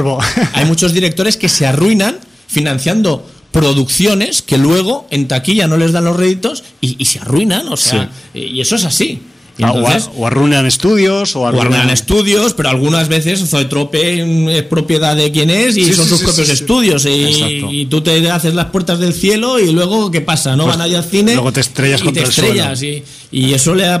hay muchos directores que se arruinan financiando producciones que luego en taquilla no les dan los réditos y, se arruinan, o sea, y eso es así. Ah, o, arruinan estudios o arruinan... estudios, pero algunas veces Zoetrope es propiedad de quien es y son sus propios estudios. Y, tú te haces las puertas del cielo y luego, ¿qué pasa? ¿No pues van allá al cine? Luego te estrellas y te estrellas. Y, eso le ha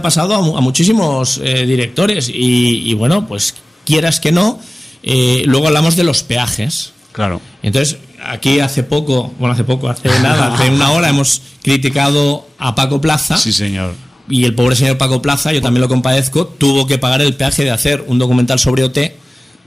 pasado a, muchísimos eh, directores. Y, bueno, pues quieras que no, eh, luego hablamos de los peajes. Claro. Entonces, aquí hace poco, bueno, hace poco, hace nada, hace una hora hemos criticado a Paco Plaza. Sí, señor y el pobre señor Paco Plaza, yo también lo compadezco, tuvo que pagar el peaje de hacer un documental sobre OT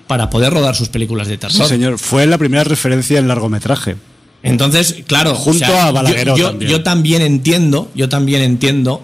para poder rodar sus películas de terror. Sí, señor, fue la primera referencia en largometraje. Entonces, claro, junto a Balagueró yo, yo, también entiendo, yo también entiendo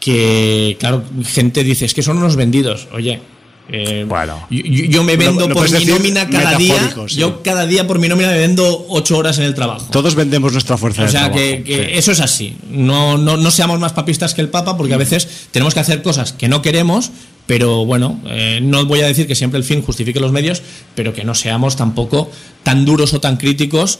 que, claro, gente dice, es que son unos vendidos. Oye, eh, bueno, yo, me vendo por mi nómina cada día. Yo cada día por mi nómina me vendo ocho horas en el trabajo. Todos vendemos nuestra fuerza. O sea que, eso es así. No, no, no, seamos más papistas que el Papa, porque a veces tenemos que hacer cosas que no queremos, pero bueno, eh, no voy a decir que siempre el fin justifique los medios, pero que no seamos tampoco tan duros o tan críticos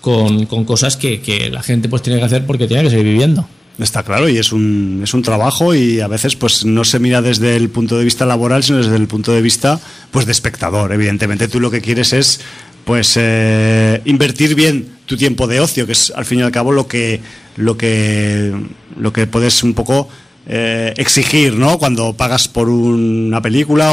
con, con cosas que, que la gente pues tiene que hacer porque tiene que seguir viviendo. Está claro, y es un, es un trabajo y a veces pues no se mira desde el punto de vista laboral, sino desde el punto de vista pues de espectador. Evidentemente tú lo que quieres es pues eh, invertir bien tu tiempo de ocio, que es al fin y al cabo lo que lo que lo que puedes un poco eh, exigir, ¿no? Cuando pagas por una película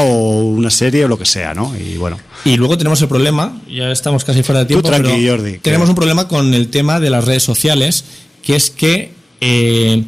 o una serie o lo que sea, ¿no? Y bueno. Y luego tenemos el problema, ya estamos casi fuera de tiempo, pero Jordi, tenemos un problema con el tema de las redes sociales, que es que eh,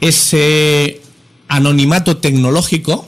ese anonimato tecnológico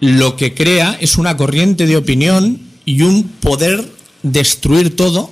lo que crea es una corriente de opinión y un poder destruir todo,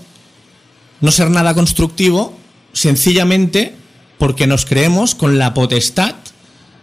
no ser nada constructivo, sencillamente porque nos creemos con la potestad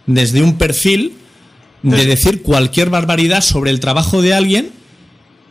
desde un perfil de decir cualquier barbaridad sobre el trabajo de alguien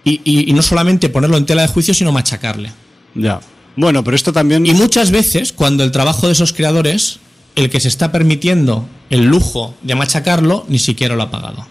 y, y no solamente ponerlo en tela de juicio, sino machacarle. Ya. Bueno, pero esto también... Y muchas veces, cuando el trabajo de esos creadores, el que se está permitiendo el lujo de machacarlo, ni siquiera lo ha pagado.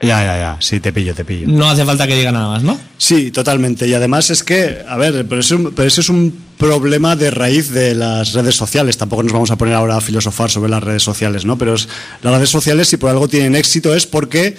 Ya, ya, ya, sí, te pillo, te pillo. No hace falta que diga nada más, ¿no? Sí, totalmente. Y además es que, a ver, pero eso, pero eso es un problema de raíz de las redes sociales. Tampoco nos vamos a poner ahora a filosofar sobre las redes sociales, ¿no? Pero las redes sociales, si por algo tienen éxito, es porque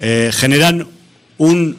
eh, generan un,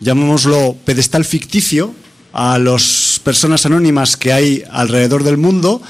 llamémoslo, pedestal ficticio a las personas anónimas que hay alrededor del mundo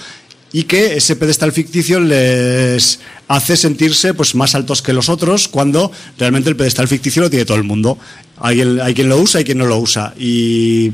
y que ese pedestal ficticio les hace sentirse pues más altos que los otros cuando realmente el pedestal ficticio lo tiene todo el mundo. Hay, hay quien lo usa y quien no lo usa. Y,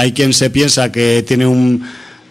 hay quien se piensa que tiene un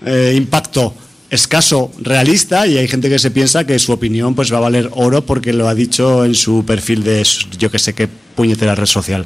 eh, impacto escaso realista y hay gente que se piensa que su opinión pues va a valer oro porque lo ha dicho en su perfil de yo que sé qué puñetera red social.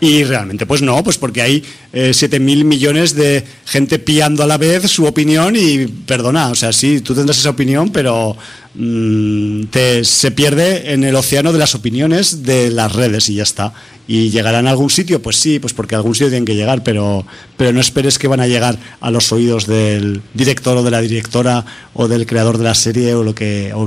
Y realmente, pues no, pues porque hay eh, 7.000 millones de gente pillando a la vez su opinión y, perdona, o sea, sí, tú tendrás esa opinión, pero mm, te, se pierde en el océano de las opiniones de las redes y ya está. ¿Y llegarán a algún sitio? Pues sí, pues porque a algún sitio tienen que llegar, pero, pero no esperes que van a llegar a los oídos del director o de la directora o del creador de la serie o lo que, o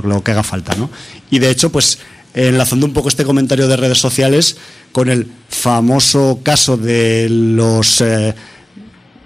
lo que haga falta, ¿no? Y de hecho, pues enlazando un poco este comentario de redes sociales con el famoso caso de los eh,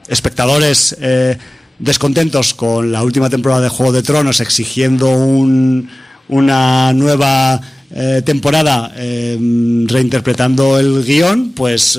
espectadores eh, descontentos con la última temporada de Juego de Tronos exigiendo un, una nueva eh, temporada reinterpretando el guion, pues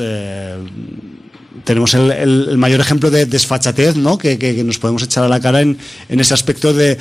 tenemos el, el, mayor ejemplo de desfachatez ¿no? que, nos podemos echar a la cara en, ese aspecto de,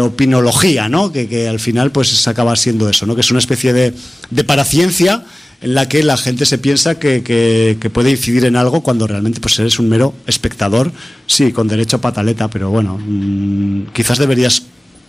opinología, ¿no? que, al final pues acaba siendo eso, ¿no? que es una especie de, de paraciencia en la que la gente se piensa que, puede incidir en algo cuando realmente pues eres un mero espectador, sí, con derecho a pataleta, pero bueno, mmm, quizás deberías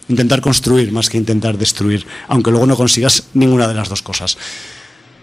intentar construir más que intentar destruir, aunque luego no consigas ninguna de las dos cosas.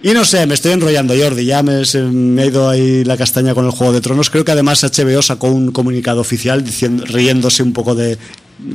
Y no sé, me estoy enrollando, Jordi. Ya me, se, ha ido ahí la castaña con el Juego de Tronos. Creo que además HBO sacó un comunicado oficial diciendo, riéndose un poco de,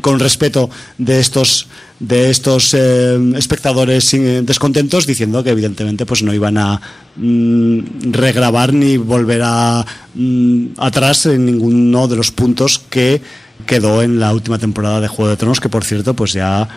con respeto de estos de estos eh, espectadores descontentos diciendo que evidentemente pues no iban a mm, regrabar ni volver a mm, atrás en ninguno de los puntos que quedó en la última temporada de Juego de Tronos que por cierto pues ya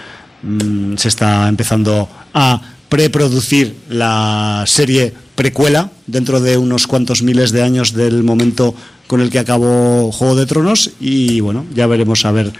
mm, se está empezando a preproducir la serie precuela dentro de unos cuantos miles de años del momento con el que acabó Juego de Tronos y bueno, ya veremos a ver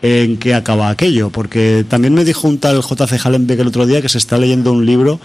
en qué acaba aquello, porque también me dijo un tal JC Hallenbeck el otro día que se está leyendo un libro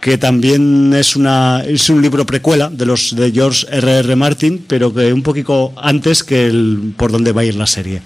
que también es una es un libro precuela de los de George R.R. R. Martin, pero que un poquito antes que el por dónde va a ir la serie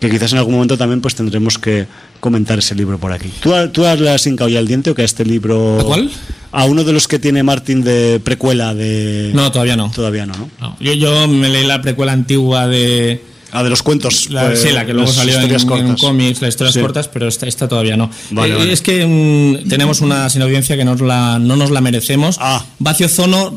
que quizás en algún momento también pues tendremos que comentar ese libro por aquí. ¿Tú, tú has hincado ya el diente o que a este libro... ¿A cuál? A uno de los que tiene Martin de precuela de... No, todavía no. Todavía no, ¿no? no. Yo, yo me leí la precuela antigua de... Ah, de los cuentos. La, pues, sí, la que luego salió en, en, cómics, las historias sí. cortas, pero esta, esta todavía no. Vale, eh, vale. Es que mm, tenemos una sin audiencia que nos la, no nos la merecemos. Ah. Vacio Zono,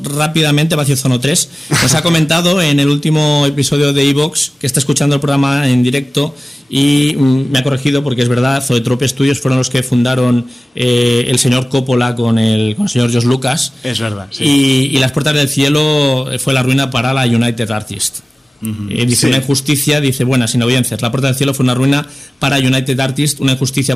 rápidamente, Vacio Zono 3, nos ha comentado en el último episodio de Evox que está escuchando el programa en directo y mm, me ha corregido porque es verdad, Zoetrope Studios fueron los que fundaron eh, el señor Coppola con el, con el señor Josh Lucas. Es verdad, sí. Y, y Las Puertas del Cielo fue la ruina para la United Artists. Uh -huh. eh, dice sí. una injusticia, dice buena, sin audiencias. La Puerta del Cielo fue una ruina para United Artists, una injusticia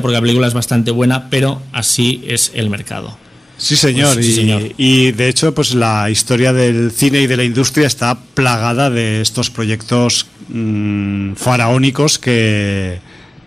porque la película es bastante buena, pero así es el mercado. Sí señor, Pues, sí, y, de hecho pues la historia del cine y de la industria está plagada de estos proyectos mmm, faraónicos que,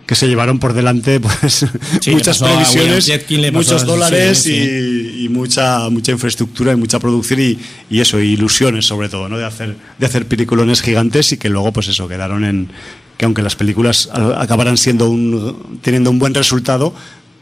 que se llevaron por delante pues sí, muchas previsiones, muchos dólares sí, y, y, mucha mucha infraestructura y mucha producción y, y, eso, y ilusiones sobre todo, ¿no? De hacer de hacer peliculones gigantes y que luego pues eso quedaron en que aunque las películas acabaran siendo un teniendo un buen resultado,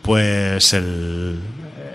pues el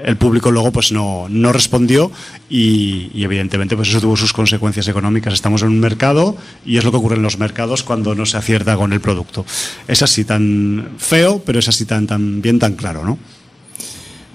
el público luego pues no, no respondió y, y, evidentemente pues eso tuvo sus consecuencias económicas. Estamos en un mercado y es lo que ocurre en los mercados cuando no se acierta con el producto. Es así tan feo, pero es así tan, tan bien, tan claro, ¿no?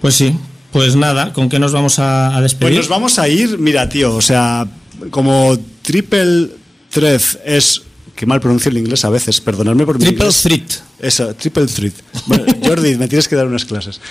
Pues sí, pues nada, ¿con qué nos vamos a, a despedir? Pues nos vamos a ir, mira tío, o sea, como Triple Threat es que mal pronuncio el inglés a veces, perdonadme por mi Triple inglés. Threat. Eso, Triple Threat. Bueno, Jordi, me tienes que dar unas clases.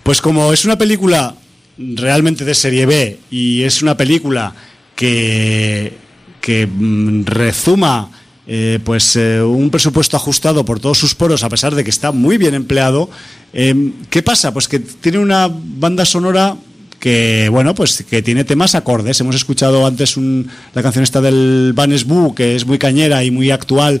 Pues como es una película realmente de serie B y es una película que, que mm, rezuma eh, pues eh, un presupuesto ajustado por todos sus poros a pesar de que está muy bien empleado, eh, ¿qué pasa? Pues que tiene una banda sonora que bueno pues que tiene temas acordes hemos escuchado antes un, la canción esta del Vanes Bu que es muy cañera y muy actual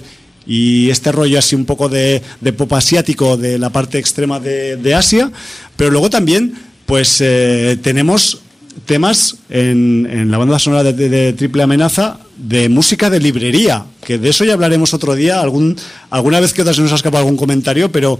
y este rollo así un poco de, de pop asiático de la parte extrema de, de Asia, pero luego también pues eh, tenemos temas en, en, la banda sonora de, de, de, Triple Amenaza de música de librería, que de eso ya hablaremos otro día, algún, alguna vez que otra se nos ha escapado algún comentario, pero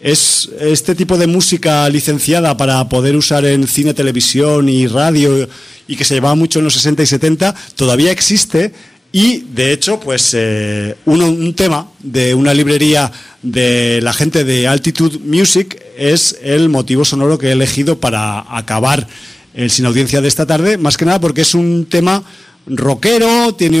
es este tipo de música licenciada para poder usar en cine, televisión y radio y que se llevaba mucho en los 60 y 70, todavía existe y de hecho, pues eh, un, un, tema de una librería de la gente de Altitude Music es el motivo sonoro que he elegido para acabar el sin audiencia de esta tarde, más que nada porque es un tema rockero, tiene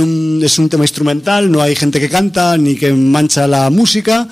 un, es un tema instrumental, no hay gente que canta ni que mancha la música.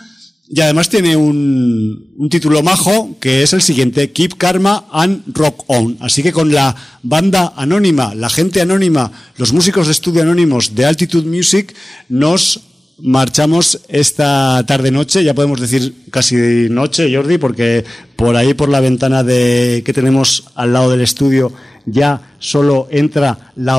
Y además tiene un, un, título majo que es el siguiente, Keep Karma and Rock On. Así que con la banda anónima, la gente anónima, los músicos de estudio anónimos de Altitude Music, nos marchamos esta tarde-noche, ya podemos decir casi noche, Jordi, porque por ahí por la ventana de, que tenemos al lado del estudio ya solo entra la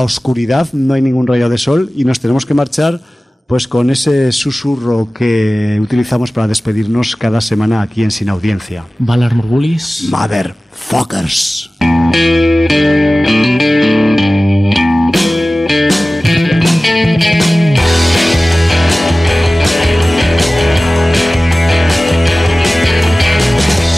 oscuridad, no hay ningún rayo de sol y nos tenemos que marchar pues con ese susurro que utilizamos para despedirnos cada semana aquí en Sin Audiencia. Valar Morgulis. Motherfuckers.